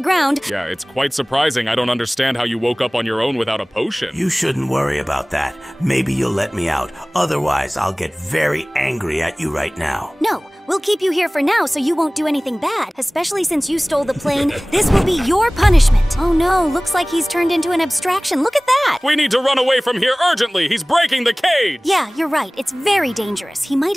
ground. Yeah, it's quite surprising. I don't understand how you woke up on your own without a potion. You shouldn't worry about that. Maybe you'll let me out. Otherwise, I'll get very angry at you right now. No, we'll keep you here for now so you won't do anything bad. Especially since you stole the plane. this will be your punishment. Oh no, looks like he's turned into an abstraction. Look at that. We need to run away from here urgently. He's breaking the cage. Yeah, you're right. It's very dangerous. He might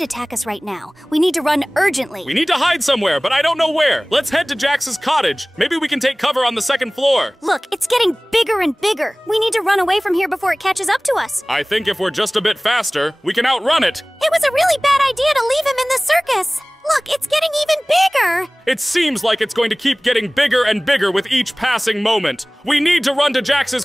attack us right now. We need to run urgently. We need to hide somewhere, but I don't know where. Let's head to Jax's cottage. Maybe we can take cover on the second floor. Look, it's getting bigger and bigger. We need to run away from here before it catches up to us. I think if we're just a bit faster, we can outrun it. It was a really bad idea to leave him in the circus. Look, it's getting even bigger! It seems like it's going to keep getting bigger and bigger with each passing moment. We need to run to Jax's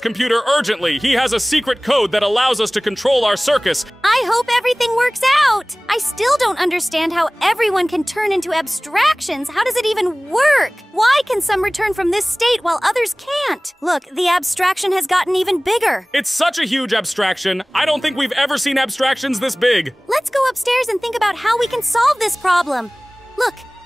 computer urgently. He has a secret code that allows us to control our circus. I hope everything works out! I still don't understand how everyone can turn into abstractions. How does it even work? Why can some return from this state while others can't? Look, the abstraction has gotten even bigger. It's such a huge abstraction. I don't think we've ever seen abstractions this big. Let's go upstairs and think about how we can solve this problem. Look,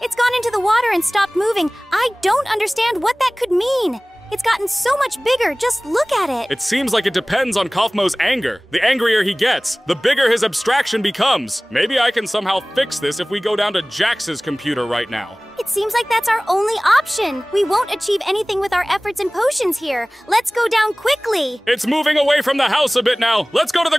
it's gone into the water and stopped moving. I don't understand what that could mean. It's gotten so much bigger, just look at it. It seems like it depends on Kaufmo's anger. The angrier he gets, the bigger his abstraction becomes. Maybe I can somehow fix this if we go down to Jax's computer right now. It seems like that's our only option. We won't achieve anything with our efforts and potions here. Let's go down quickly. It's moving away from the house a bit now. Let's go to the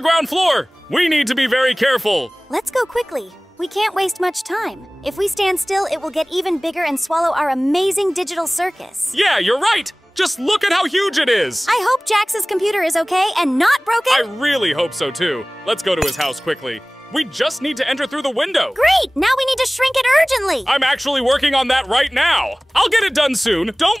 ground floor. We need to be very careful. Let's go quickly. We can't waste much time. If we stand still, it will get even bigger and swallow our amazing digital circus. Yeah, you're right. Just look at how huge it is. I hope Jax's computer is okay and not broken. I really hope so too. Let's go to his house quickly. We just need to enter through the window. Great! Now we need to shrink it urgently. I'm actually working on that right now. I'll get it done soon. Don't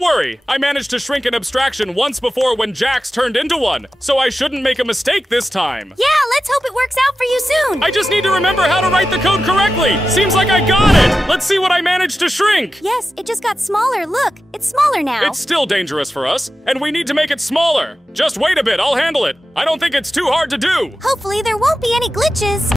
worry. I managed to shrink an abstraction once before when Jax turned into one, so I shouldn't make a mistake this time. yeah, let's hope it works out for you soon. I just need to remember how to write the code correctly. Seems like I got it. Let's see what I managed to shrink. yes, it just got smaller. Look, it's smaller now. It's still dangerous for us, and we need to make it smaller. Just wait a bit, I'll handle it. I don't think it's too hard to do. Hopefully, there won't be any glitches.